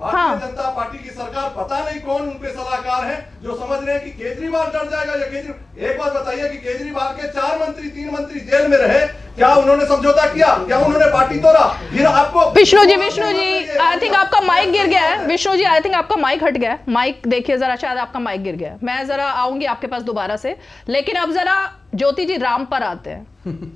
भारतीय हाँ जनता पार्टी की सरकार पता नहीं कौन उनके सलाहकार हैं जो समझ रहे हैं कि केजरीवाल डर जाएगा या केजरीवाल एक बात बताइए कि केजरीवाल के चार मंत्री तीन मंत्री जेल में रहे क्या उन्होंने समझौता किया? क्या उन्होंने पार्टी तोड़ा? फिर आपको विष्णु जी विष्णु जी आई थिंक आपका माइक गिर गया है। विष्णु जी आई थिंक आपका माइक हट गया है। माइक देखिए जरा शायद आपका माइक गिर गया है। मैं जरा आऊँगी आपके पास दोबारा से। लेकिन अब जरा ज्योति जी राम पर आते हैं।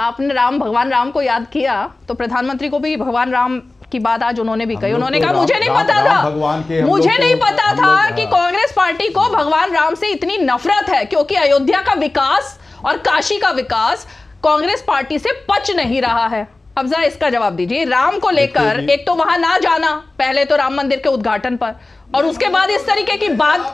आपने राम भगवान राम को याद किया तो प्रधानमंत्री को भी भगवान राम की बात आज उन्होंने भी कही। उन्होंने तो कहा मुझे नहीं पता था। भगवान के मुझे नहीं तो- पता था कि हाँ। कांग्रेस पार्टी को भगवान राम से इतनी नफरत है क्योंकि अयोध्या का विकास और काशी का विकास कांग्रेस पार्टी से पच नहीं रहा है। अब जरा इसका जवाब दीजिए। राम को लेकर एक तो वहाँ ना जाना पहले तो राम मंदिर के उद्घाटन पर। और उसके बाद इस तरीके की बात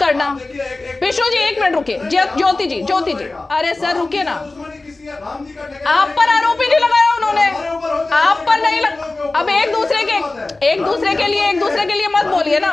करना। विष्णु जी, एक मिनट रुकिए। ज्योति जी ज्योति जी। अरे सर, रुकिए ना। आप पर आरोप ही नहीं लगाया उन्होंने। आप पर नहीं लग... अब एक दूसरे के एक दूसरे के लिए एक दूसरे के लिए मत बोलिए ना।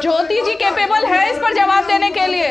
ज्योति जी कैपेबल है इस पर जवाब देने के लिए।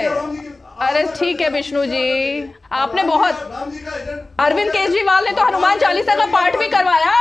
अरे ठीक है विष्णु जी। आपने बहुत अरविंद केजरीवाल ने तो हनुमान चालीसा का पाठ भी करवाया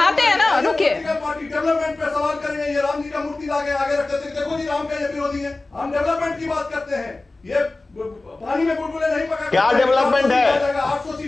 आते हैं ना रुकिए पार्टी डेवलपमेंट पे सवाल करेंगे ये राम जी का मूर्ति लाके आगे रखते थे देखो जी राम का ये विरोधी है। हम डेवलपमेंट की बात करते हैं। ये पानी में बुलबुले नहीं पका क्या डेवलपमेंट है?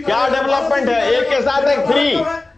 क्या डेवलपमेंट है? एक के साथ एक फ्री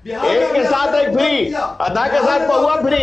एक के साथ एक फ्री आधा के साथ पहुआ फ्री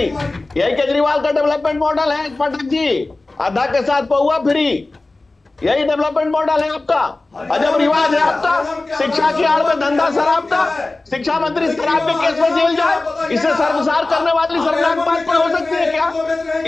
यही केजरीवाल का डेवलपमेंट मॉडल है पाठक जी। आधा के साथ पहुआ फ्री यही डेवलपमेंट मॉडल है आपका। अजब रिवाज है आपका शिक्षा की आड़ में धंधा शराब का शिक्षा मंत्री शराब के केस में जेल जाए इससे शर्मसार करने वाली शर्मनाक बात कोई हो सकती है क्या?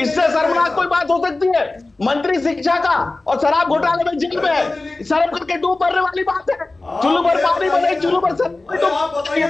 इससे शर्मनाक कोई बात हो सकती है? मंत्री शिक्षा का और शराब घोटाले में जेल में है। शर्म करके डूब मरने वाली बात है। चुल्लू पर पानी में नहीं चुल्लू पर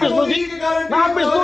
विष्णु जी नाम विष्णु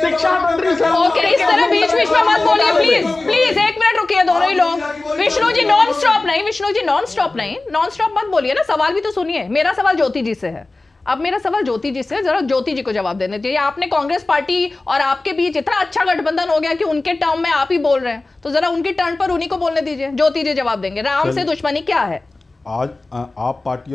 शिक्षा मंत्री ओके इस तरह बीच बीच में मत बोलिए प्लीज़ प्लीज़ एक मिनट रुकिए दोनों ही लोग। विष्णु जी नॉन स्टॉप नहीं विष्णु जी नॉन स्टॉप नहीं नॉन स्टॉप मत बोलिए ना सवाल भी तो सुनिए। मेरा सवाल ज्योति जी से है। अब मेरा सवाल ज्योति जी से जरा ज्योति जी को जवाब देने दीजिए। आपने कांग्रेस पार्टी और आपके बीच इतना अच्छा गठबंधन हो गया कि उनके टर्म में आप ही बोल रहे हैं। तो जरा उनकी टर्न पर उन्हीं को बोलने दीजिए। ज्योति जी जवाब देंगे। राम से दुश्मनी क्या है? आज अ, आप पार्टी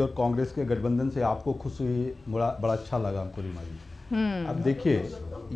और कांग्रेस के गठबंधन से आपको खुश हुई बड़ा बड़ा अच्छा लगा हमको रीमा जी अब देखिए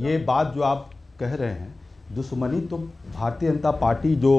ये बात जो आप कह रहे हैं दुश्मनी तो भारतीय जनता पार्टी जो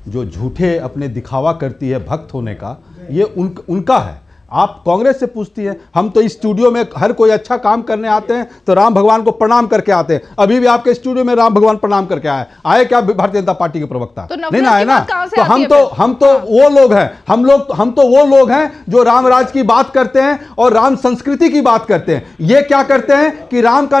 जो झूठे अपने दिखावा करती है भक्त होने का ये उन, उनका है। आप कांग्रेस से पूछती हैं हम तो इस स्टूडियो में हर कोई अच्छा काम करने आते हैं तो राम भगवान को प्रणाम करके आते हैं। अभी भी आपके स्टूडियो में राम भगवान प्रणाम करके आए आए क्या भारतीय जनता पार्टी के प्रवक्ता? तो नहीं ना आए ना? से तो हम तो हम तो हाँ। वो लोग हैं हम लोग हम तो वो लोग हैं जो राम राज की बात करते हैं और राम संस्कृति की बात करते हैं। ये क्या करते हैं कि राम का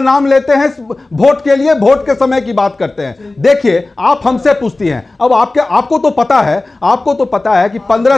नाम लेते हैं वोट के लिए वोट के समय की बात करते हैं। देखिए आप हमसे पूछती हैं। अब आपके आपको तो पता है आपको तो पता है कि पंद्रह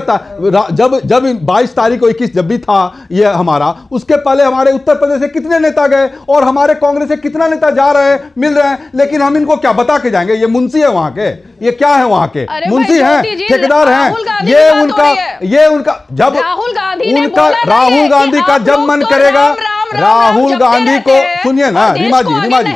जब जब बाईस तारीख को इक्कीस जब भी था ये हमारा उसके पहले हमारे उत्तर प्रदेश से कितने नेता गए और हमारे कांग्रेस से कितना नेता जा रहे हैं मिल रहे हैं लेकिन हम इनको क्या बता के जाएँगे? ये मुंशी है वहाँ के। ये क्या है वहाँ के? मुंशी है ठेकेदार हैं। ये उनका ये उनका जब राहुल गांधी उनका राहुल गांधी का जब मन तो करेगा राहुल गांधी को सुनिए ना रीमा जी रीमा जी।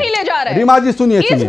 रीमा जी सुनिए इस सुनिए।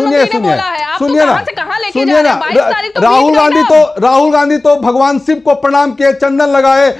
सुनिए सुनिए। है, आप तो सुनिए ना। सुनिए ना। हैं? 22 तारीख तो राहुल गांधी तो राहुल गांधी तो भगवान शिव को प्रणाम किए चंदन लगाए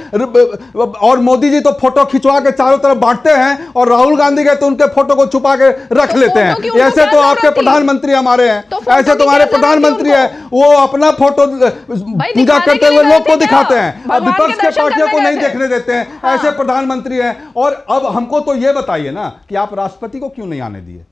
और मोदी जी तो फ़ोटो खिंचवा के चारों तरफ़ बांटते हैं और राहुल गांधी गए तो उनके फ़ोटो को छुपा के रख तो लेते हैं। ऐसे तो आपके प्रधानमंत्री हमारे हैं। तो ऐसे की तो थी प्रधानमंत्री है। वो अपना फ़ोटो पूजा करते हुए लोग को दिखाते हैं विपक्ष के पार्टियों को नहीं देखने देते हैं। हाँ। ऐसे प्रधानमंत्री हैं। और अब हमको तो ये बताइए ना कि आप राष्ट्रपति को क्यों नहीं आने दिए?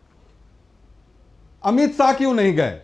अमित शाह क्यों नहीं गए?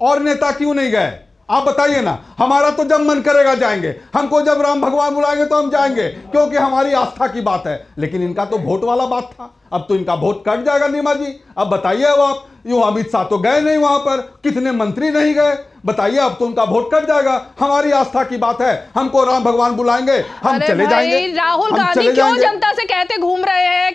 और नेता क्यों नहीं गए? आप बताइए ना, हमारा तो जब मन करेगा जाएँगे, हमको जब राम भगवान बुलाएँगे तो हम जाएँगे, क्योंकि हमारी आस्था की बात है। लेकिन इनका तो वोट वाला बात था। अब तो इनका वोट कट जाएगा नीमा जी। अब बताइए अब आप यूँ अमित शाह तो गए नहीं वहाँ पर कितने मंत्री नहीं गए? बताइए अब तो उनका वोट कट जाएगा। हमारी आस्था की बात है हमको राम भगवान बुलाएँगे हम चले जाएँगे। राहुल गांधी क्यों। जनता से कहते घूम रहे हैं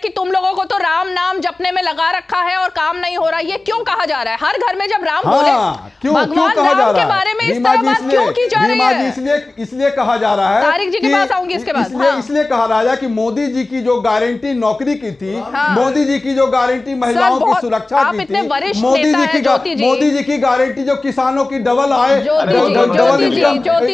कि तुम लोगों को तो राम नाम जपने में लगा रखा है और काम नहीं हो रहा ये क्यों कहा जा रहा है? हर घर में जब राम बोले हाँ, क्यों क्यों भगवान कहा जा रहा के बारे में है इस तरह बात क्यों की जा रही है? इसलिए इसलिए कहा जा रहा है तारिक जी के पास आऊँगी इसके बाद, इसलिए हाँ। कहा रहा है कि मोदी जी की जो गारंटी नौकरी की थी हाँ। मोदी जी की जो गारंटी महिलाओं की सुरक्षा की थी। मोदी जी की। मोदी जी की गारंटी जो किसानों की डबल आए double income double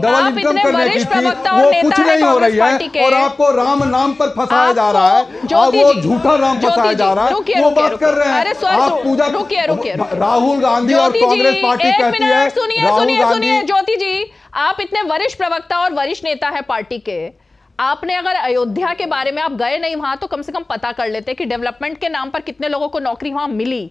double income करने की थी वो कुछ नहीं हो रही। है और आपको राम नाम पर फंसाया जा रहा है। ज्योति वो झूठा राम ज्योति फंसाया जा रहा है। वो बात कर रहे हैं। आप पूजा रुकिए, रुकिए, रुकिए। राहुल गांधी और कांग्रेस पार्टी कहती है सुनिए राहुल सुनिए सुनिए गांधी ज्योति जी आप इतने वरिष्ठ प्रवक्ता और वरिष्ठ नेता है पार्टी के। आपने अगर अयोध्या के बारे में आप गए नहीं वहाँ तो कम से कम पता कर लेते कि डेवलपमेंट के नाम पर कितने लोगों को नौकरी वहाँ मिली।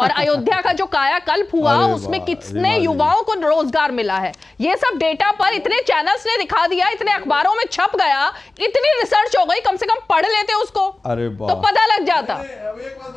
और अयोध्या का जो कायाकल्प हुआ उसमें कितने युवाओं को रोज़गार मिला है। ये सब डेटा पर इतने चैनल्स ने दिखा दिया इतने अखबारों में छप गया इतनी रिसर्च हो गई कम से कम पढ़ लेते उसको अरे तो पता लग जाता।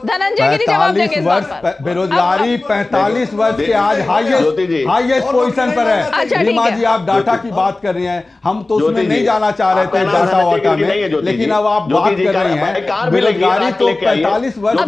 धनंजय गिरी जवाब देंगे इस बात वर्ष पर? बेरोजगारी पैंतालीस वर्ष के आज हाईएस्ट हाईएस्ट पोजीशन पर अच्छा, है है। जी आप डाटा की बात कर रही हैं। हम तो उसमें नहीं जाना चाह रहे आपका थे धनंजय वाटा है, में लेकिन अब आप बात कर रहे हैं बेरोजगारी तो पैंतालीस वर्ष तो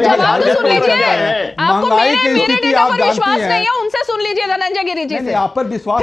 महँगाई की स्थिति आप जानती हैं। उनसे सुन लीजिए धनंजय गिरी जी आप पर विश्वास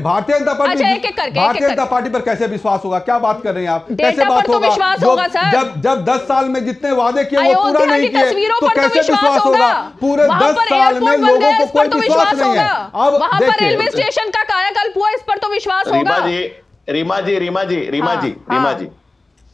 भारतीय जनता पार्टी अच्छा, भारतीय जनता पार्टी पर कैसे विश्वास होगा? क्या बात कर रही हैं आप? कैसे बात तो होगा? जब जब 10 साल में जितने वादे किए वो पूरा नहीं किए तो तो कैसे विश्वास होगा? पूरे दस साल में लोगों को कोई तो विश्वास नहीं है। अब वहाँ पर रेलवे स्टेशन का कायाकल्प हुआ इस पर तो विश्वास होगा रीमा जी रीमा जी रीमा जी रीमा हाँ, जी रीमा हाँ। जी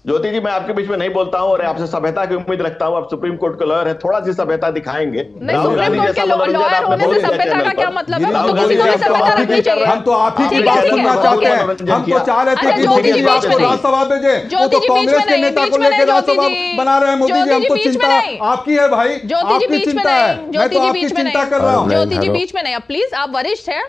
ज्योति जी मैं आपके बीच में नहीं बोलता हूँ और आपसे सभ्यता की उम्मीद रखता हूँ। आप सुप्रीम कोर्ट के लॉयर है थोड़ा सी सभ्यता दिखाएँगे। राहुल गांधी जैसा के मनोरंजन लॉयर आपने होने से बहुत किया सभ्यता चैनल का क्या पर। मतलब? है राहुल तो जी, तो सभ्यता आप ही रखनी की- चाहिए। हम तो आप ही की बात सुनना चाहते हैं। हम तो चाह रहे थे अच्छा, कि मोदी जी जी आपको राज्यसभा भेजे वो तो कांग्रेस के नेता को लेकर राज्यसभा बना रहे हैं मोदी जी ज्योति हम जी बीच में चिंता आपकी है भाई ज्योति जी आपकी चिंता है। मैं ज्योति तो जी आपकी बीच में चिंता कर रहा हूँ। ज्योति जी बीच में नहीं। प्लीज़ आप वरिष्ठ हैं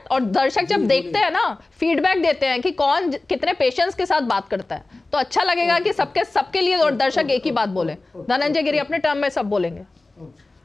और दर्शक जब देखते हैं ना फीडबैक देते हैं कि कौन कितने पेशेंस के साथ बात करता है तो अच्छा लगेगा कि सबके सबके लिए और दर्शक एक ही बात बोले। धनंजय गिरी अपने टर्म में सब बोलेंगे।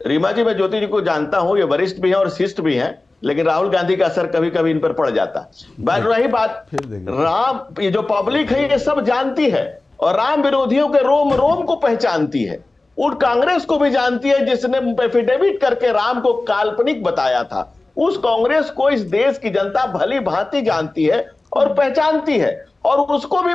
रीमा जी मैं ज्योति जी को जानता हूँ ये वरिष्ठ भी हैं और शिष्ट भी हैं लेकिन राहुल गांधी का असर कभी कभी इन पर पड़ जाता। है बात रही बात राम ये जो पब्लिक है ये सब जानती है और राम विरोधियों के रोम रोम को पहचानती है। उन कांग्रेस को भी जानती है जिसने एफिडेविट करके राम को काल्पनिक बताया था। उस कांग्रेस को इस देश की जनता भली भांति जानती है और पहचानती है। और उसको भी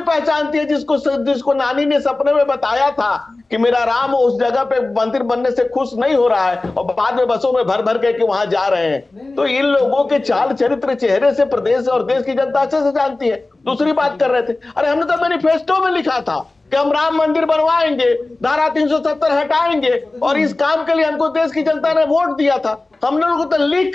पहचानती है जिसको जिसको नानी ने सपने में बताया था कि मेरा राम उस जगह पे मंदिर बनने से खुश नहीं हो रहा है और बाद में बसों में भर भर के कि वहाँ जा रहे हैं। तो इन लोगों के चाल चरित्र चेहरे से प्रदेश और देश की जनता अच्छे से जानती है। दूसरी बात कर रहे थे अरे हमने तो मैनिफेस्टो में लिखा था कि हम राम मंदिर बनवाएँगे धारा 370 हटाएँगे और इस काम के लिए हमको देश की जनता ने वोट दिया था। हमने लोगों को तो लिख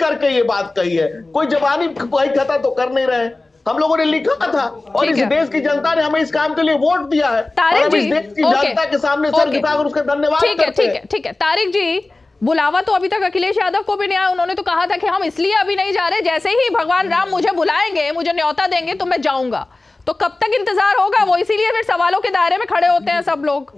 करके ये बात कही है। कोई जबानी कोई कथा तो कर नहीं रहे हम लोगों ने लिखा था और इस देश की जनता ने हमें इस काम के लिए वोट दिया है। तारिक जी देश की जनता के सामने सर झुकाकर उसका धन्यवाद ठीक है ठीक है ठीक है। तारिक जी बुलावा तो अभी तक अखिलेश यादव को भी नहीं आया। उन्होंने तो कहा था कि हम इसलिए अभी नहीं जा रहे जैसे ही भगवान राम मुझे बुलाएँगे मुझे न्योता देंगे तो मैं जाऊँगा। तो कब तक इंतज़ार होगा? वो इसीलिए फिर सवालों के दायरे में खड़े होते हैं सब लोग।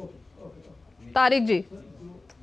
तारिक जी।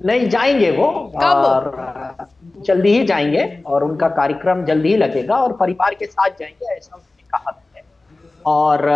नहीं जाएँगे वो। कब? और जल्दी ही जाएँगे और उनका कार्यक्रम जल्दी ही लगेगा और परिवार के साथ जाएँगे ऐसा उन्होंने कहा है। और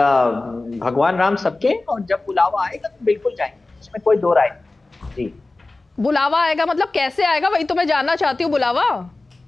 भगवान राम सबके और जब बुलावा आएगा तो बिल्कुल जाएँगे इसमें कोई दो राय जी। बुलावा आएगा मतलब कैसे आएगा? वही तो मैं जानना चाहती हूँ बुलावा।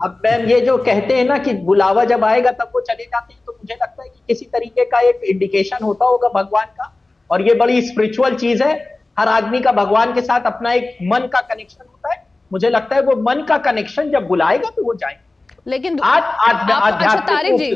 अब मैम ये जो कहते हैं ना कि बुलावा जब आएगा तब वो चले जाते हैं तो मुझे लगता है कि किसी तरीके का एक इंडिकेशन होता होगा भगवान का। और ये बड़ी स्पिरिचुअल चीज़ है। हर आदमी का भगवान के साथ अपना एक मन का कनेक्शन होता है। मुझे लगता है वो मन का कनेक्शन जब बुलाएगा तो वो जाएँगे। लेकिन आज आध्या- आप- अच्छा तारिक जी।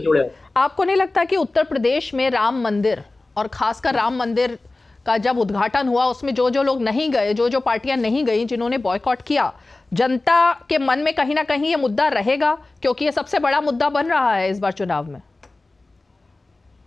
आपको नहीं लगता कि उत्तर प्रदेश में राम मंदिर और खासकर राम मंदिर का जब उद्घाटन हुआ उसमें जो जो लोग नहीं गए जो जो पार्टियाँ नहीं गई जिन्होंने बॉयकॉट किया जनता के मन में कहीं ना कहीं ये मुद्दा रहेगा क्योंकि ये सबसे बड़ा मुद्दा बन रहा है इस बार चुनाव में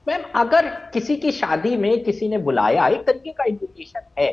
मैम अगर किसी की शादी में किसी ने बुलाया एक तरीके का इन्विटेशन है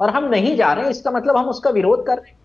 और हम नहीं जा रहे हैं इसका मतलब हम उसका विरोध कर रहे हैं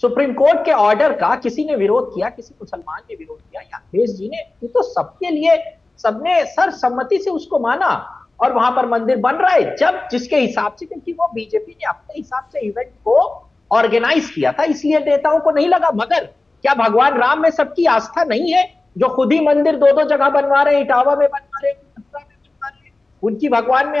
सुप्रीम कोर्ट के ऑर्डर का किसी ने विरोध किया, किसी मुसलमान ने विरोध किया, या अखिलेश जी ने, ये तो सबके लिए, सबने सर्वसम्मति से उसको माना। और वहाँ पर मंदिर बन रहा है, जब जिसके हिसाब से, क्योंकि वो बीजेपी ने अपने हिसाब से इवेंट को ऑर्गेनाइज किया था, इसलिए नेताओं को नहीं लगा। मगर क्या भगवान राम में सबकी आस्था नहीं है? जो खुद ही मंदिर दो दो जगह बनवा रहे हैं, इटावा में बनवा रहे मथुरा में बनवा रहे हैं, उनकी भगवान में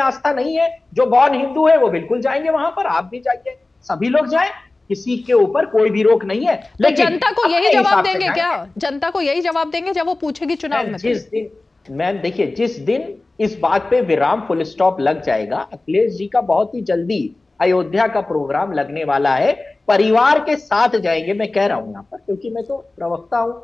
आस्था नहीं है। जो बॉर्न हिंदू है, वो बिल्कुल जाएँगे वहाँ पर, आप भी जाइए, सभी लोग जाएँ। किसी के ऊपर कोई भी रोक नहीं है। तो लेकिन जनता को यही जवाब देंगे क्या? जनता को यही जवाब देंगे जब वो पूछेगी चुनाव में जिस दिन मैम देखिए जिस दिन इस बात पे विराम फुल स्टॉप लग जाएगा अखिलेश जी का बहुत ही जल्दी अयोध्या का प्रोग्राम लगने वाला है। परिवार के साथ जाएँगे मैं कह रहा हूँ यहाँ पर क्योंकि मैं तो प्रवक्ता हूँ।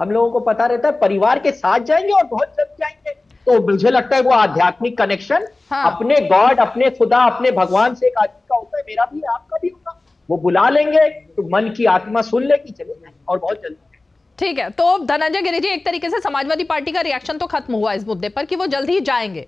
हम लोगों को पता रहता है परिवार के साथ जाएँगे और बहुत जल्द जाएँगे। तो मुझे लगता है वो आध्यात्मिक कनेक्शन हाँ। अपने गॉड अपने खुदा अपने भगवान से एक आदमी का होता है मेरा भी आपका भी होगा। वो बुला लेंगे तो मन की आत्मा सुन लेगी चले और बहुत जल्दी। ठीक है तो धनंजय गिरी जी एक तरीके से समाजवादी पार्टी का रिएक्शन तो खत्म हुआ इस मुद्दे पर कि वो जल्द ही जाएँगे।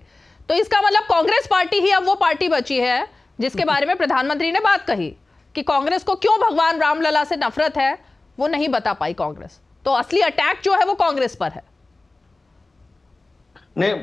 तो इसका मतलब कांग्रेस पार्टी ही अब वो पार्टी बची है जिसके बारे में प्रधानमंत्री ने बात कही कि कांग्रेस को क्यों भगवान रामलला से नफरत है वो नहीं बता पाई कांग्रेस। तो असली अटैक जो है वो कांग्रेस पर है। नहीं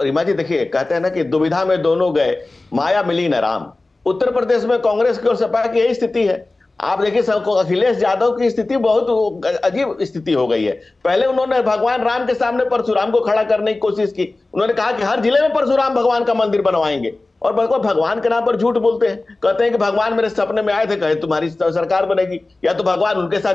रीमा जी देखिए कहते हैं ना कि दुविधा में दोनों गए माया मिली न राम। उत्तर प्रदेश में कांग्रेस की और सपा की यही स्थिति है। आप देखिए अखिलेश यादव की स्थिति बहुत अजीब स्थिति हो गई है। पहले उन्होंने भगवान राम के सामने परशुराम को खड़ा करने की कोशिश की। उन्होंने कहा कि हर ज़िले में परशुराम भगवान का मंदिर बनवाएँगे। और बिल्कुल भगवान के नाम पर झूठ बोलते हैं। कहते हैं कि भगवान मेरे सपने में आए थे, कहे, तुम्हारी सरकार बनेगी। या तो भगवान उनके साथ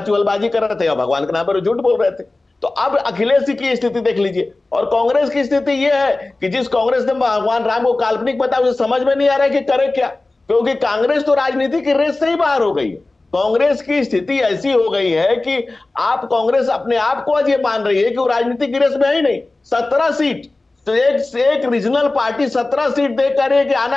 चुगलबाजी कर रहे थे, या भगवान के नाम पर झूठ बोल रहे थे। तो अब अखिलेश जी की स्थिति देख लीजिए। और कांग्रेस की स्थिति यह है कि जिस कांग्रेस ने भगवान राम को काल्पनिक बताया, उसे समझ में नहीं आ रहा है कि करे क्या। क्योंकि कांग्रेस तो राजनीति की रेस से ही बाहर हो गई कांग्रेस की स्थिति ऐसी हो गई है कि आप कांग्रेस अपने आप को आज ये मान रही है कि वो राजनीतिक रेस में है ही नहीं। सत्रह सीट तो एक एक रीजनल पार्टी सत्रह सीट दे कर रही है कि आना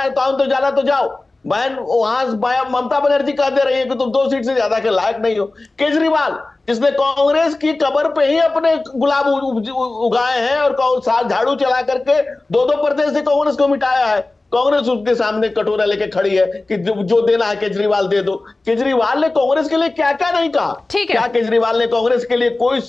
है तो आओ तो जाना तो जाओ। बहन, वहाँ ममता बनर्जी कह दे रही है कि तुम दो सीट से ज़्यादा के लायक नहीं हो। केजरीवाल, जिसने कांग्रेस की कबर पे ही अपने गुलाब उगाए हैं और झाड़ू चला करके दो दो प्रदेश से कांग्रेस को मिटाया है। कांग्रेस उसके सामने कटोरा लेके खड़ी है कि जो, जो देना है केजरीवाल दे दो। केजरीवाल ने कांग्रेस के लिए क्या क्या नहीं कहा? क्या केजरीवाल ने कांग्रेस के लिए कोई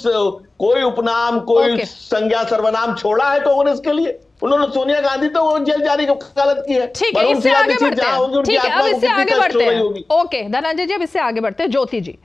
कोई उपनाम कोई संज्ञा सर्वनाम छोड़ा है कांग्रेस के लिए? उन्होंने सोनिया गांधी तो जेल जाने की वकालत की है। ठीक है इससे आगे बढ़ते हैं। ठीक है अब इससे आगे बढ़ते हैं। ओके धनंजय जी अब इससे आगे बढ़ते हैं। ज्योति जी।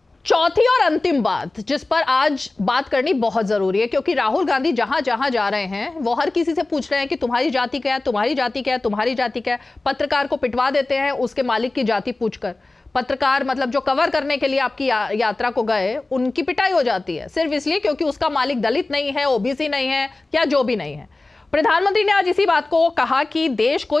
चौथी और अंतिम बात जिस पर आज बात करनी बहुत ज़रूरी है क्योंकि राहुल गांधी जहाँ जहाँ जा रहे हैं वो हर किसी से पूछ रहे हैं कि तुम्हारी जाति क्या है तुम्हारी जाति क्या है तुम्हारी जाति क्या है। पत्रकार को पिटवा देते हैं उसके मालिक की जाति पूछकर। पत्रकार मतलब जो कवर करने के लिए आपकी या, यात्रा को गए उनकी पिटाई हो जाती है। सिर्फ़ इसलिए क्योंकि उसका मालिक दलित नहीं है ओबीसी नहीं है या जो भी नहीं है। प्रधानमंत्री ने आज इसी बात को कहा कि देश को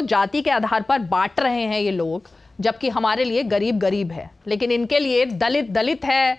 जाति के आधार पर बांट रहे हैं ये लोग। जबकि हमारे लिए गरीब गरीब है। लेकिन इनके लिए दलित दलित है।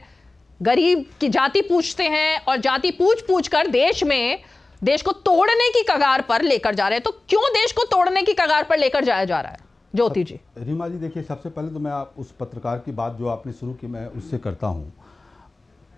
गरीब की जाति पूछते हैं और जाति पूछ पूछ कर देश में देश को तोड़ने की कगार पर लेकर जा रहे हैं। तो क्यों देश को तोड़ने की कगार पर लेकर जाया जा रहा है? ज्योति जी। रीमा जी देखिए सबसे पहले तो मैं आप उस पत्रकार की बात जो आपने शुरू की मैं उससे करता हूँ।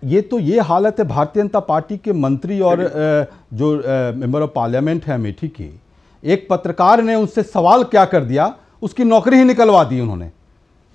ये तो ये हालत है भारतीय जनता पार्टी के मंत्री और जो मेंबर ऑफ़ पार्लियामेंट है अमेठी की। एक पत्रकार ने उनसे सवाल क्या कर दिया? उसकी नौकरी ही निकलवा दी उन्होंने।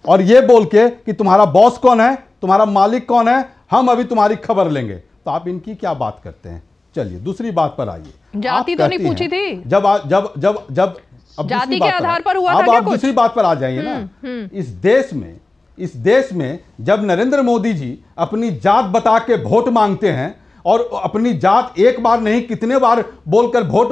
और ये बोल के कि तुम्हारा बॉस कौन है तुम्हारा मालिक कौन है हम अभी तुम्हारी खबर लेंगे। तो आप इनकी क्या बात करते हैं? चलिए दूसरी बात पर आइए। जाति तो नहीं पूछी थी? जब आ, जब जब जब अब जाति के आधार पर हुआ अब आप दूसरी बात पर आ जाइए ना। हम्म, हम्म। इस देश में इस देश में जब नरेंद्र मोदी जी अपनी जात बता के वोट मांगते हैं और अपनी जात एक बार नहीं कितने बार बोलकर वोट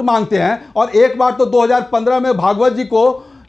मांगते हैं और एक बार तो 2015 में भागवत जी को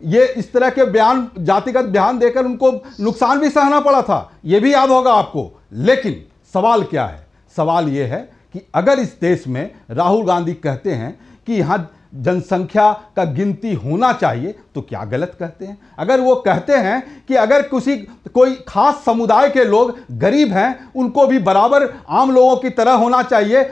ये इस तरह के बयान, जातिगत बयान देकर उनको नुकसान भी सहना पड़ा था, ये भी याद होगा आपको। लेकिन सवाल क्या है? सवाल ये है कि अगर इस देश में राहुल गांधी कहते हैं कि यहाँ जनसंख्या का गिनती होना चाहिए तो क्या गलत कहते हैं? अगर वो कहते हैं कि अगर किसी कोई खास समुदाय के लोग गरीब हैं उनको भी बराबर आम लोगों की तरह होना चाहिए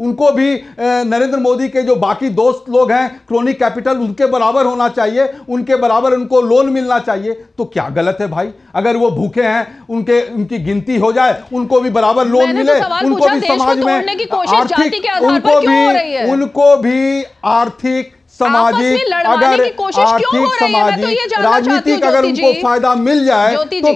उनको भी नरेंद्र मोदी के जो बाकी दोस्त लोग हैं क्रोनिक कैपिटल उनके बराबर होना चाहिए उनके बराबर उनको लोन मिलना चाहिए तो क्या गलत है भाई? अगर वो भूखे हैं उनके उनकी गिनती हो जाए उनको भी बराबर लोन तो मिले उनको भी समाज में आर्थिक उनको भी उनको भी आर्थिक सामाजिक अगर आर्थिक तो सामाजिक राजनीतिक अगर उनको फ़ायदा मिल जाए तो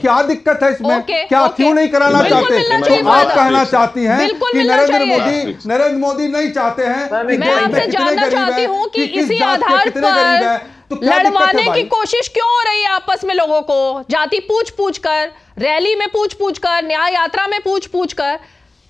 क्या दिक्कत है इसमें? क्या क्यों नहीं कराना चाहते? तो आप कहना चाहती हैं कि नरेंद्र मोदी नरेंद्र मोदी नहीं चाहते हैं मैं आपसे जानना चाहती हूँ कि इसी आधार पर तो लड़वाने की कोशिश क्यों हो रही है आपस में लोगों को? जाति पूछ पूछ कर रैली में पूछ पूछ कर न्याय यात्रा में पूछ पूछ कर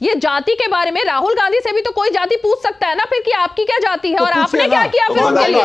ये जाति के बारे में राहुल गांधी से भी तो कोई जाति पूछ सकता है ना फिर कि आपकी क्या जाति है तो और आपने क्या किया फिर उनके लिए?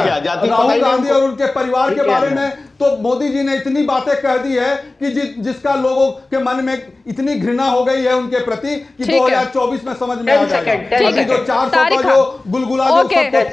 राहुल गांधी और उनके परिवार के बारे में तो मोदी जी ने इतनी बातें कह दी है कि जि, जिसका लोगों के मन में इतनी घृणा हो गई है उनके प्रति कि 2024 में समझ में आ जाएगा। जो चार सौ का जो गुलगुला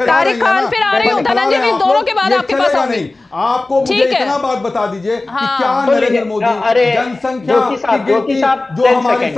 तारिक खान फिर आ रही हूँ धनंजय दोनों के बाद आपके पास नहीं। आपको मुझे इतना बात बता दीजिए कि हाँ। क्या नरेंद्र मोदी जनसंख्या की जो हमारे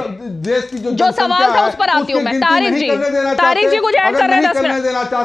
देश की जो सवाल था उस पर आती हूँ मैं। तारिक जी तारिक जी कुछ ऐड कर रहे हैं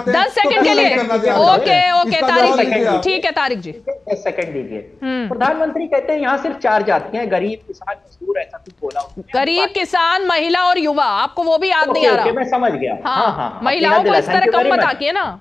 दस सेकंड के लिए। Okay okay Tariq ji. ठीक है तारिक जी। दस सेकंड दीजिए। हम्म। प्रधानमंत्री कहते हैं यहाँ सिर्फ़ चार जातियाँ गरीब किसान मजदूर ऐसा कुछ बोला गरीब किसान महिला और युवा आपको वो भी याद नहीं आ रहा। मैं समझ गया। हाँ, हाँ, हाँ, महिलाओं को इस तरह कम बता है ना।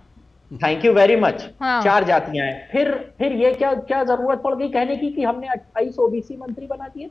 थैंक यू वेरी मच हाँ। चार जातियाँ हैं। फिर फिर ये क्या क्या ज़रूरत पड़ गई कहने की कि हमने 28 ओबीसी मंत्री बना दिए?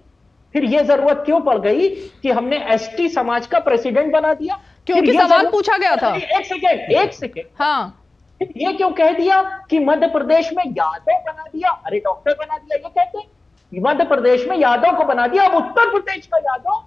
फिर ये ज़रूरत क्यों पड़ गई कि हमने एसटी समाज का प्रेसिडेंट बना दिया? क्योंकि सवाल पूछा गया था। एक सेकेंड एक सेकेंड। हाँ। ये क्यों कह दिया कि मध्य प्रदेश में यादव बना दिया? अरे डॉक्टर बना दिया ये कहते हैं मध्य प्रदेश में यादव को बना दिया अब उत्तर प्रदेश का यादव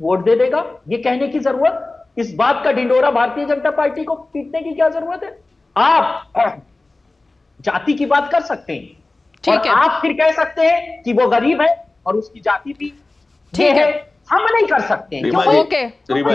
वोट दे देगा। ये कहने की ज़रूरत? इस बात का ढिंडोरा भारतीय जनता पार्टी को पीटने की क्या ज़रूरत है? आप जाति की बात कर सकते हैं। ठीक है। आप फिर कह सकते हैं कि वो गरीब है और उसकी जाति भी ठीक है। हम नहीं कर सकते ओके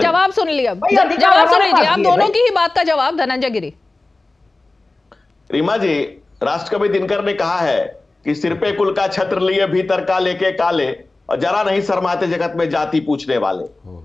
जवाब सुन लिया। जवाब सुन लीजिए। आप दोनों की ही बात का जवाब धनंजय गिरी। रीमा जी राष्ट्रकवि दिनकर ने कहा है कि सिर पे कुल का छत्र लिए भीतर का लेके काले। और जरा नहीं शर्माते जगत में जाति पूछने वाले।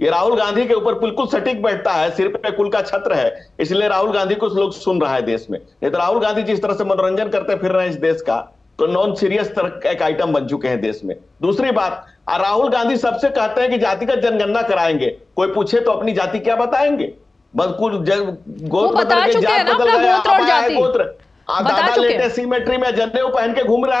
ये राहुल गांधी के ऊपर बिल्कुल सटीक बैठता है सिर पे कुल का छत्र है इसलिए राहुल गांधी को लोग सुन रहा है देश में। नहीं तो राहुल गांधी जिस तरह से मनोरंजन करते फिर रहे हैं इस देश का तो नॉन सीरियस तरह एक आइटम बन चुके हैं देश में। दूसरी बात राहुल गांधी सबसे कहते हैं कि जातिगत जनगणना कराएँगे। कोई पूछे तो अपनी जाति क्या बताएँगे? बस कुल गोत्र बता बदल के चुके हैं जात ना बदल गोत्र। दादा लेटे। सिमेट्री में जनेऊ पहन के घूम रहा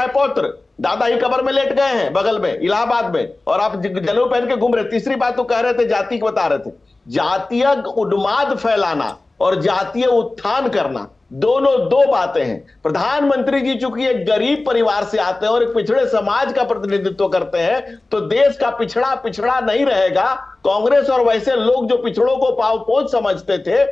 है पौत्र। दादा ही कबर में लेट गए हैं बगल में इलाहाबाद में। और आप जनेऊ पहन के घूम रहे तीसरी बात तो कह रहे थे जाति की बता रहे थे। जातीय उन्माद फैलाना और जातीय उत्थान करना दोनों दो बातें हैं। प्रधानमंत्री जी चूँकि एक गरीब परिवार से आते हैं और एक पिछड़े समाज का प्रतिनिधित्व करते हैं तो देश का पिछड़ा पिछड़ा नहीं रहेगा। कांग्रेस और वैसे लोग जो पिछड़ों को पाव पहुँच समझते थे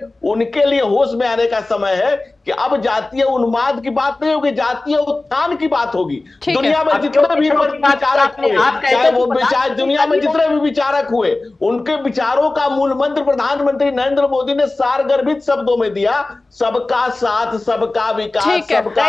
उनके लिए होश में आने का समय है कि अब जातीय उन्माद की बात नहीं होगी जातीय उत्थान की बात होगी। दुनिया में जितने भी विचारक हुए चाहे वो विचार दुनिया में जितने भी विचारक हुए उनके विचारों का मूल मंत्र प्रधानमंत्री नरेंद्र मोदी ने सारगर्भित शब्दों में दिया सबका साथ सबका विकास सबका।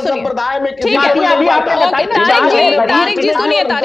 संप्रदाय में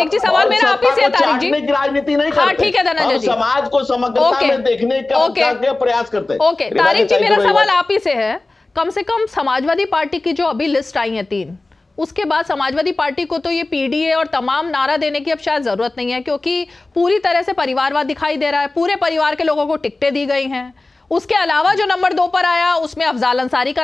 तारिक जी, सवाल मेरा आप ही से है, तारिक जी। राजनीति नहीं हाँ, ठीक है, धनंजय जी। समाज को समग्रता में देखने का प्रयास करते हैं? ओके तारिक जी मेरा तो सवाल आप ही से है। कम से कम समाजवादी पार्टी की जो अभी लिस्ट आई है तीन उसके बाद समाजवादी पार्टी को तो ये पीडीए और तमाम नारा देने की अब शायद ज़रूरत नहीं है क्योंकि पूरी तरह से परिवारवाद दिखाई दे रहा है। पूरे परिवार के लोगों को टिकटें दी गई हैं। उसके अलावा जो नंबर दो पर आया उसमें अफजाल अंसारी का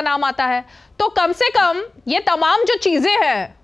नाम आता है। तो कम से कम ये तमाम जो चीज़ें हैं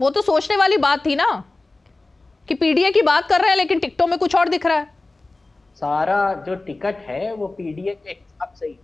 वो तो सोचने वाली बात थी ना। कि पीडीए की बात कर रहे हैं लेकिन टिकटों में कुछ और दिख रहा है। सारा जो टिकट है वो पीडीए के हिसाब से ही।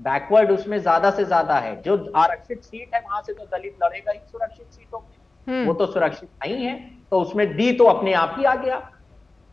बैकवर्ड उसमें ज़्यादा से ज़्यादा है। जो आरक्षित सीट है वहाँ से तो दलित लड़ेगा ही सुरक्षित सीटों में। हम्म। वो तो सुरक्षित नहीं है तो उसमें दी तो अपने आप ही आ गया।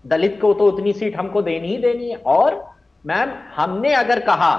दलित को तो उतनी सीट हमको देनी ही देनी है। और मैम हमने अगर कहा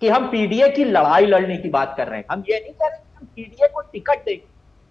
कि हम पीडीए की लड़ाई लड़ने की बात कर रहे हैं हम ये नहीं कह रहे कि हम पीडीए को टिकट देंगे।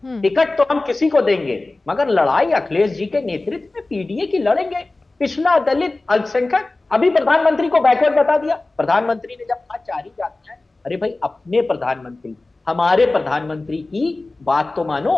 टिकट तो हम किसी को देंगे मगर लड़ाई अखिलेश जी के नेतृत्व में पीडीए की लड़ेंगे। पिछला दलित अल्पसंख्यक अभी प्रधानमंत्री को बैकवर्ड बता दिया। प्रधानमंत्री ने जब कहा चार जातियाँ हैं, अरे भाई अपने प्रधानमंत्री हमारे प्रधानमंत्री की बात तो मानो।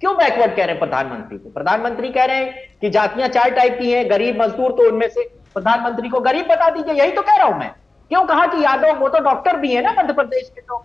क्यों बैकवर्ड कह रहे हैं प्रधानमंत्री को? प्रधानमंत्री कह रहे हैं कि जातियाँ चार टाइप की हैं गरीब मजदूर तो उनमें से प्रधानमंत्री को गरीब बता दीजिए यही तो कह रहा हूँ मैं। क्यों कहा कि यादव वो तो डॉक्टर भी है ना मध्य प्रदेश के तो?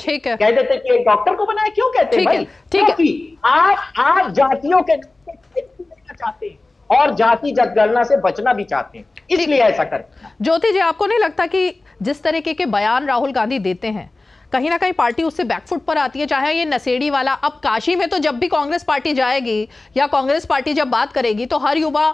ठीक है। कह देते कि एक डॉक्टर को बनाया क्यों कहते हैं भाई? ठीक है। आप आप जातियों के चाहते हैं और जाति जनगणना से बचना भी चाहते हैं। इसलिए ऐसा करते हैं। ज्योति जी आपको नहीं लगता कि जिस तरीके के बयान राहुल गांधी देते हैं कहीं ना कहीं पार्टी उससे बैकफुट पर आती है चाहे ये नसेड़ी वाला अब काशी में तो जब भी कांग्रेस पार्टी जाएगी या कांग्रेस पार्टी जब बात करेगी तो हर युवा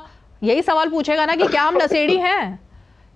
यही सवाल पूछेगा ना कि क्या हम नसेड़ी हैं?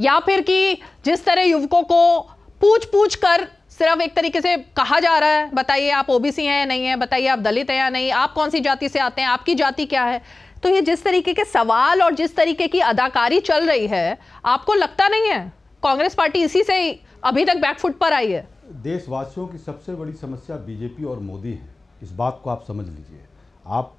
या फिर कि जिस तरह युवकों को पूछ पूछ कर सिर्फ़ एक तरीके से कहा जा रहा है, बताइए आप ओबीसी हैं या नहीं है, बताइए आप दलित हैं या नहीं, आप कौन सी जाति से आते हैं, आपकी जाति क्या है? तो ये जिस तरीके के सवाल और जिस तरीके की अदाकारी चल रही है, आपको लगता नहीं है? कांग्रेस पार्टी इसी से अभी तक बैकफुट पर आई है। देशवासियों की सबसे बड़ी समस्या बीजेपी और मोदी है। इस बात को आप समझ लीजिए। आप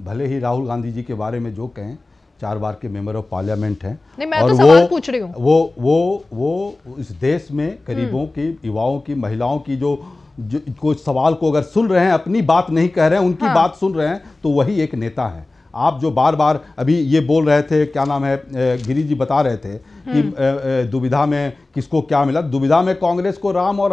भले ही राहुल गांधी जी के बारे में जो कहें चार बार के मेंबर ऑफ़ पार्लियामेंट हैं। नहीं, मैं तो सवाल पूछ रही हूँ। वो वो वो इस देश में गरीबों की युवाओं की महिलाओं की जो जो कोई सवाल को अगर सुन रहे हैं अपनी बात नहीं कह रहे हैं उनकी हाँ। बात सुन रहे हैं तो वही एक नेता है। आप जो बार बार अभी ये बोल रहे थे क्या नाम है गिरी जी बता रहे थे कि अ, दुविधा में किसको क्या मिला? दुविधा में कांग्रेस को राम और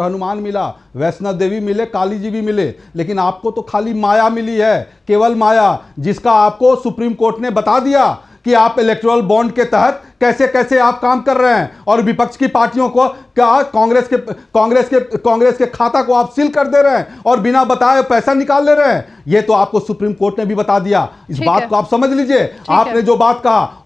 हनुमान मिला वैष्णव देवी मिले काली जी भी मिले लेकिन आपको तो खाली माया मिली है केवल माया जिसका आपको सुप्रीम कोर्ट ने बता दिया। कि आप इलेक्ट्रल बॉन्ड के तहत कैसे कैसे आप काम कर रहे हैं और विपक्ष की पार्टियों को क्या कांग्रेस के कांग्रेस के कांग्रेस के खाता को आप सील कर दे रहे हैं और बिना बताए पैसा निकाल ले रहे हैं? ये तो आपको सुप्रीम कोर्ट ने भी बता दिया। इस बात को आप समझ लीजिए। आपने जो बात कहा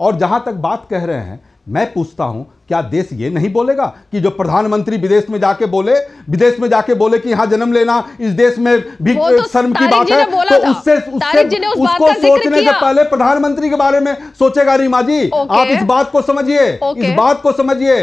और जहाँ तक बात कह रहे हैं मैं पूछता हूँ क्या देश ये नहीं बोलेगा कि जो प्रधानमंत्री विदेश में जाके बोले विदेश में जाके बोले कि यहाँ जन्म लेना इस देश में भी तो शर्म की बात है तो उससे उससे उस उसको सोचने से पहले प्रधानमंत्री के बारे में सोचेगा रीमा जी। आप इस बात को समझिए इस बात को समझिए।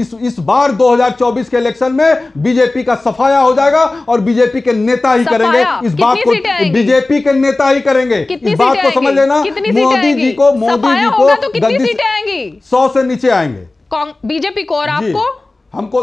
इस इस बार 2024 के इलेक्शन में बीजेपी का सफाया हो जाएगा और बीजेपी के नेता ही करेंगे। इस बात को बीजेपी के नेता ही करेंगे। इस बात को समझ लेना। मोदी जी को मोदी जी को तो सौ से नीचे आएँगे। बीजेपी को और आपको? हमको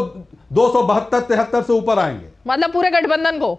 दो सौ बहत्तर तिहत्तर से ऊपर आएँगे। मतलब पूरे गठबंधन को?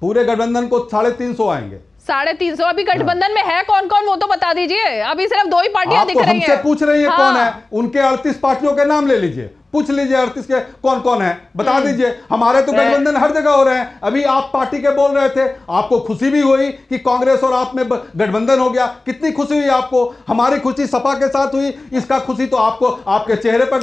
पूरे गठबंधन को साढ़े तीन सौ आएँगे। साढ़े तीन सौ? अभी गठबंधन में है कौन कौन वो तो बता दीजिए। अभी सिर्फ़ दो ही पार्टियाँ दिख रही हैं। पूछ रही है हाँ। कौन है? उनके अड़तीस पार्टियों के नाम ले लीजिए। पूछ लीजिए अड़तीस के कौन कौन है? बता हम्म। दीजिए। हमारे तो गठबंधन हर जगह हो रहे हैं। अभी आप पार्टी के बोल रहे थे आपको खुशी भी हुई कि कांग्रेस और आप में गठबंधन हो गया। कितनी खुशी हुई आपको? हमारी खुशी सपा के साथ हुई। इसका खुशी तो आपको आपके चेहरे पर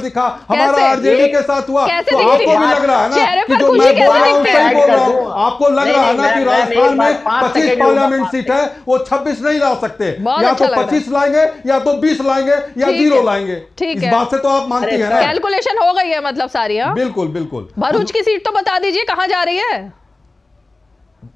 दिखा। हमारा आरजेडी के साथ हुआ। तो आपको भी लग रहा है ना कि जो मैं बोल रहा हूँ सही बोल रहा हूँ। आपको लग रहा है ना कि राजस्थान में पच्चीस पार्लियामेंट सीट है वो छब्बीस नहीं ला सकते। या अच्छा तो। पच्चीस लाएँगे या तो बीस लाएँगे या ज़ीरो लाएँगे। इस बात से तो आप मानती है ना। कैलकुलेशन हो गई है मतलब सारी हाँ? बिल्कुल बिल्कुल। भरूच की सीट तो बता दीजिए कहाँ जा रही है?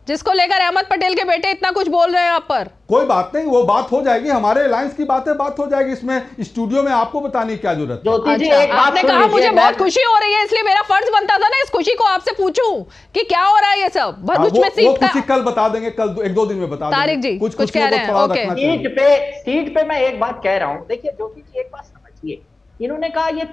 जिसको लेकर अहमद पटेल के बेटे इतना कुछ बोल रहे हैं आप पर। कोई बात नहीं वो बात हो जाएगी हमारे अलायंस की बातें बात हो जाएगी इसमें स्टूडियो में आपको बताने की क्या ज़रूरत है? जी अच्छा, एक बात आपने कहा मुझे बहुत खुशी हो रही है इसलिए मेरा फ़र्ज़ बनता था ना इस खुशी को आपसे पूछूँ कि क्या हो रहा है ये सब? हाँ, भरूच में सीट का कल बता देंगे कल एक दो दिन में बता तारिक जी, कुछ कह रहे हैं, ओके। सीट पे सीट पे मैं एक बात कह रहा हूँ। देखिए ज्योति जी एक बात समझिए। इन्होंने कहा ये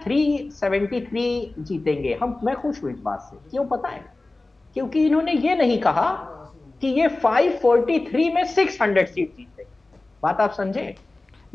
373 जीतेंगे। हम मैं खुश हूँ इस बात से। क्यों पता है? क्योंकि इन्होंने ये नहीं कहा कि ये 543 में 600 सीट जीते। बात आप समझे?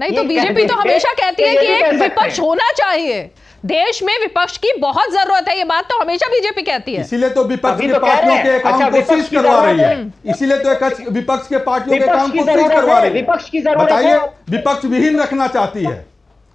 नहीं तो बीजेपी तो हमेशा कहती है कि एक विपक्ष होना चाहिए। देश में विपक्ष की बहुत ज़रूरत है ये बात तो हमेशा बीजेपी कहती है। इसीलिए तो विपक्ष की तो पार्टियों के हैं। अकाउंट अच्छा, को सीज करवा रही है। इसीलिए तो विपक्ष के पार्टियों के अकाउंट को सीज करवा रही है। विपक्ष की ज़रूरत बताइए है। विपक्ष विहीन रखना चाहती है।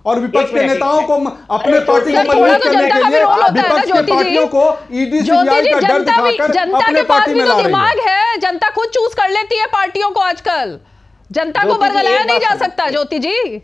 और विपक्ष के नेताओं को अपने पार्टी को मज़बूत तो करने के लिए विपक्ष के ज्योति जी। पार्टियों को ईडी सीबीआई का डर जनता दिखाकर अपने पार्टी में तो ला रही दिमाग है। है जनता खुद चूज़ कर लेती है पार्टियों को आजकल। जनता को बरगलाया नहीं जा सकता ज्योति जी।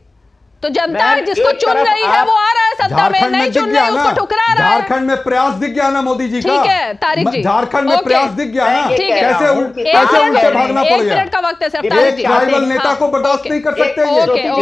तो जनता जिसको चुन रही है वो आ रहा है सत्ता में नहीं चुन रही उसको ठुकरा रहा है। झारखंड में प्रयास दिख गया ना मोदी जी का? ठीक है, तारिक जी। झारखंड में प्रयास दिख गया ना? है। कैसे कैसे उनसे भागना पड़ गया? का वक्त है सिर्फ़ एक ट्राइबल हाँ, नेता को बर्दाश्त नहीं कर सकते?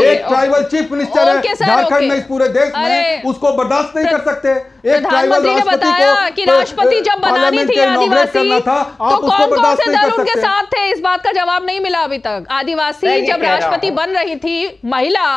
एक ट्राइबल चीफ मिनिस्टर है झारखंड में इस पूरे देश में उसको बर्दाश्त नहीं कर सकते। एक ट्राइबल ने राष्ट्रपति बताया को कि राष्ट्रपति जब बनानी थी आदिवासी था तो आप उसको कौन कौन बर्दाश्त से नहीं दल कर उनके सकते? साथ थे? इस बात का जवाब नहीं मिला अभी तक। आदिवासी जब राष्ट्रपति बन रही थी महिला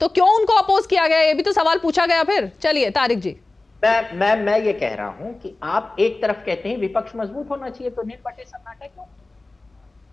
तो क्यों उनको अपोज किया गया? ये भी तो सवाल पूछा गया फिर। चलिए तारिक जी। मैं मैं मैं ये कह रहा हूँ कि आप एक तरफ़ कहते हैं विपक्ष मज़बूत होना चाहिए तो नील बटे सन्नाटा क्यों?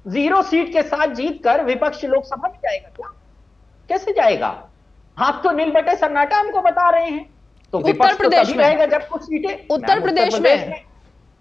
ज़ीरो सीट के साथ जीत कर विपक्ष लोकसभा में जाएगा क्या? कैसे जाएगा? आप तो नील बटे सन्नाटा हमको बता रहे हैं। तो उत्तर तो प्रदेश में। रहेगा जब कुछ सीटें। उत्तर प्रदेश में।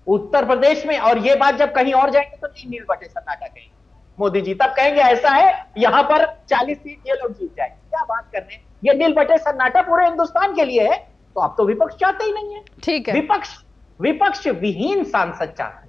उत्तर प्रदेश में और ये बात जब कहीं और जाएँगे तो नहीं नील बटे सन्नाटा कहेंगे। मोदी जी तब कहेंगे ऐसा है यहाँ पर 40 सीट ये लोग जीत जाएँगे। क्या बात कर रहे हैं? ये नील बटे सन्नाटा पूरे हिंदुस्तान के लिए है तो आप तो विपक्ष चाहते ही नहीं है। ठीक है। विपक्ष विपक्ष विहीन सांसद चाहते हैं।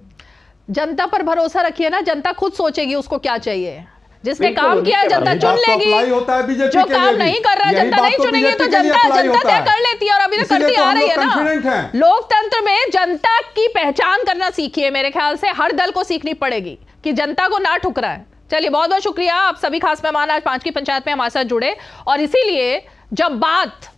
जनता पर भरोसा रखिए ना जनता खुद सोचेगी उसको क्या चाहिए। जिसने काम किया जनता चुन तो लेगी होता है जो काम नहीं कर रहा जनता नहीं तो चुनेगी तो जनता जनता तय कर लेती है? और अभी तो इसीलिए करती तो आ रही है ना। लोकतंत्र में जनता की पहचान करना सीखिए मेरे ख्याल से हर दल को सीखनी पड़ेगी। कि जनता को ना ठुकराए चलिए, बहुत बहुत शुक्रिया। आप सभी खास मेहमान आज पाँच की पंचायत में हमारे साथ जुड़े। और इसीलिए जब बात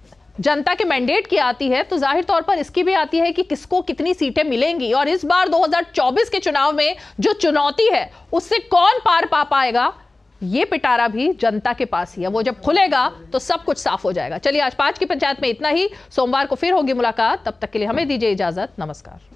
जनता के मैंडेट की आती है तो ज़ाहिर तौर पर इसकी भी आती है कि किसको कितनी सीटें मिलेंगी। और इस बार 2024 के चुनाव में जो चुनौती है, उससे कौन पार पा पाएगा, ये पिटारा भी जनता के पास ही है। वो जब खुलेगा तो सब कुछ साफ़ हो जाएगा। चलिए, आज पाँच की पंचायत में इतना ही। सोमवार को फिर होगी मुलाकात। तब तक के लिए हमें दीजिए इजाज़त। नमस्कार।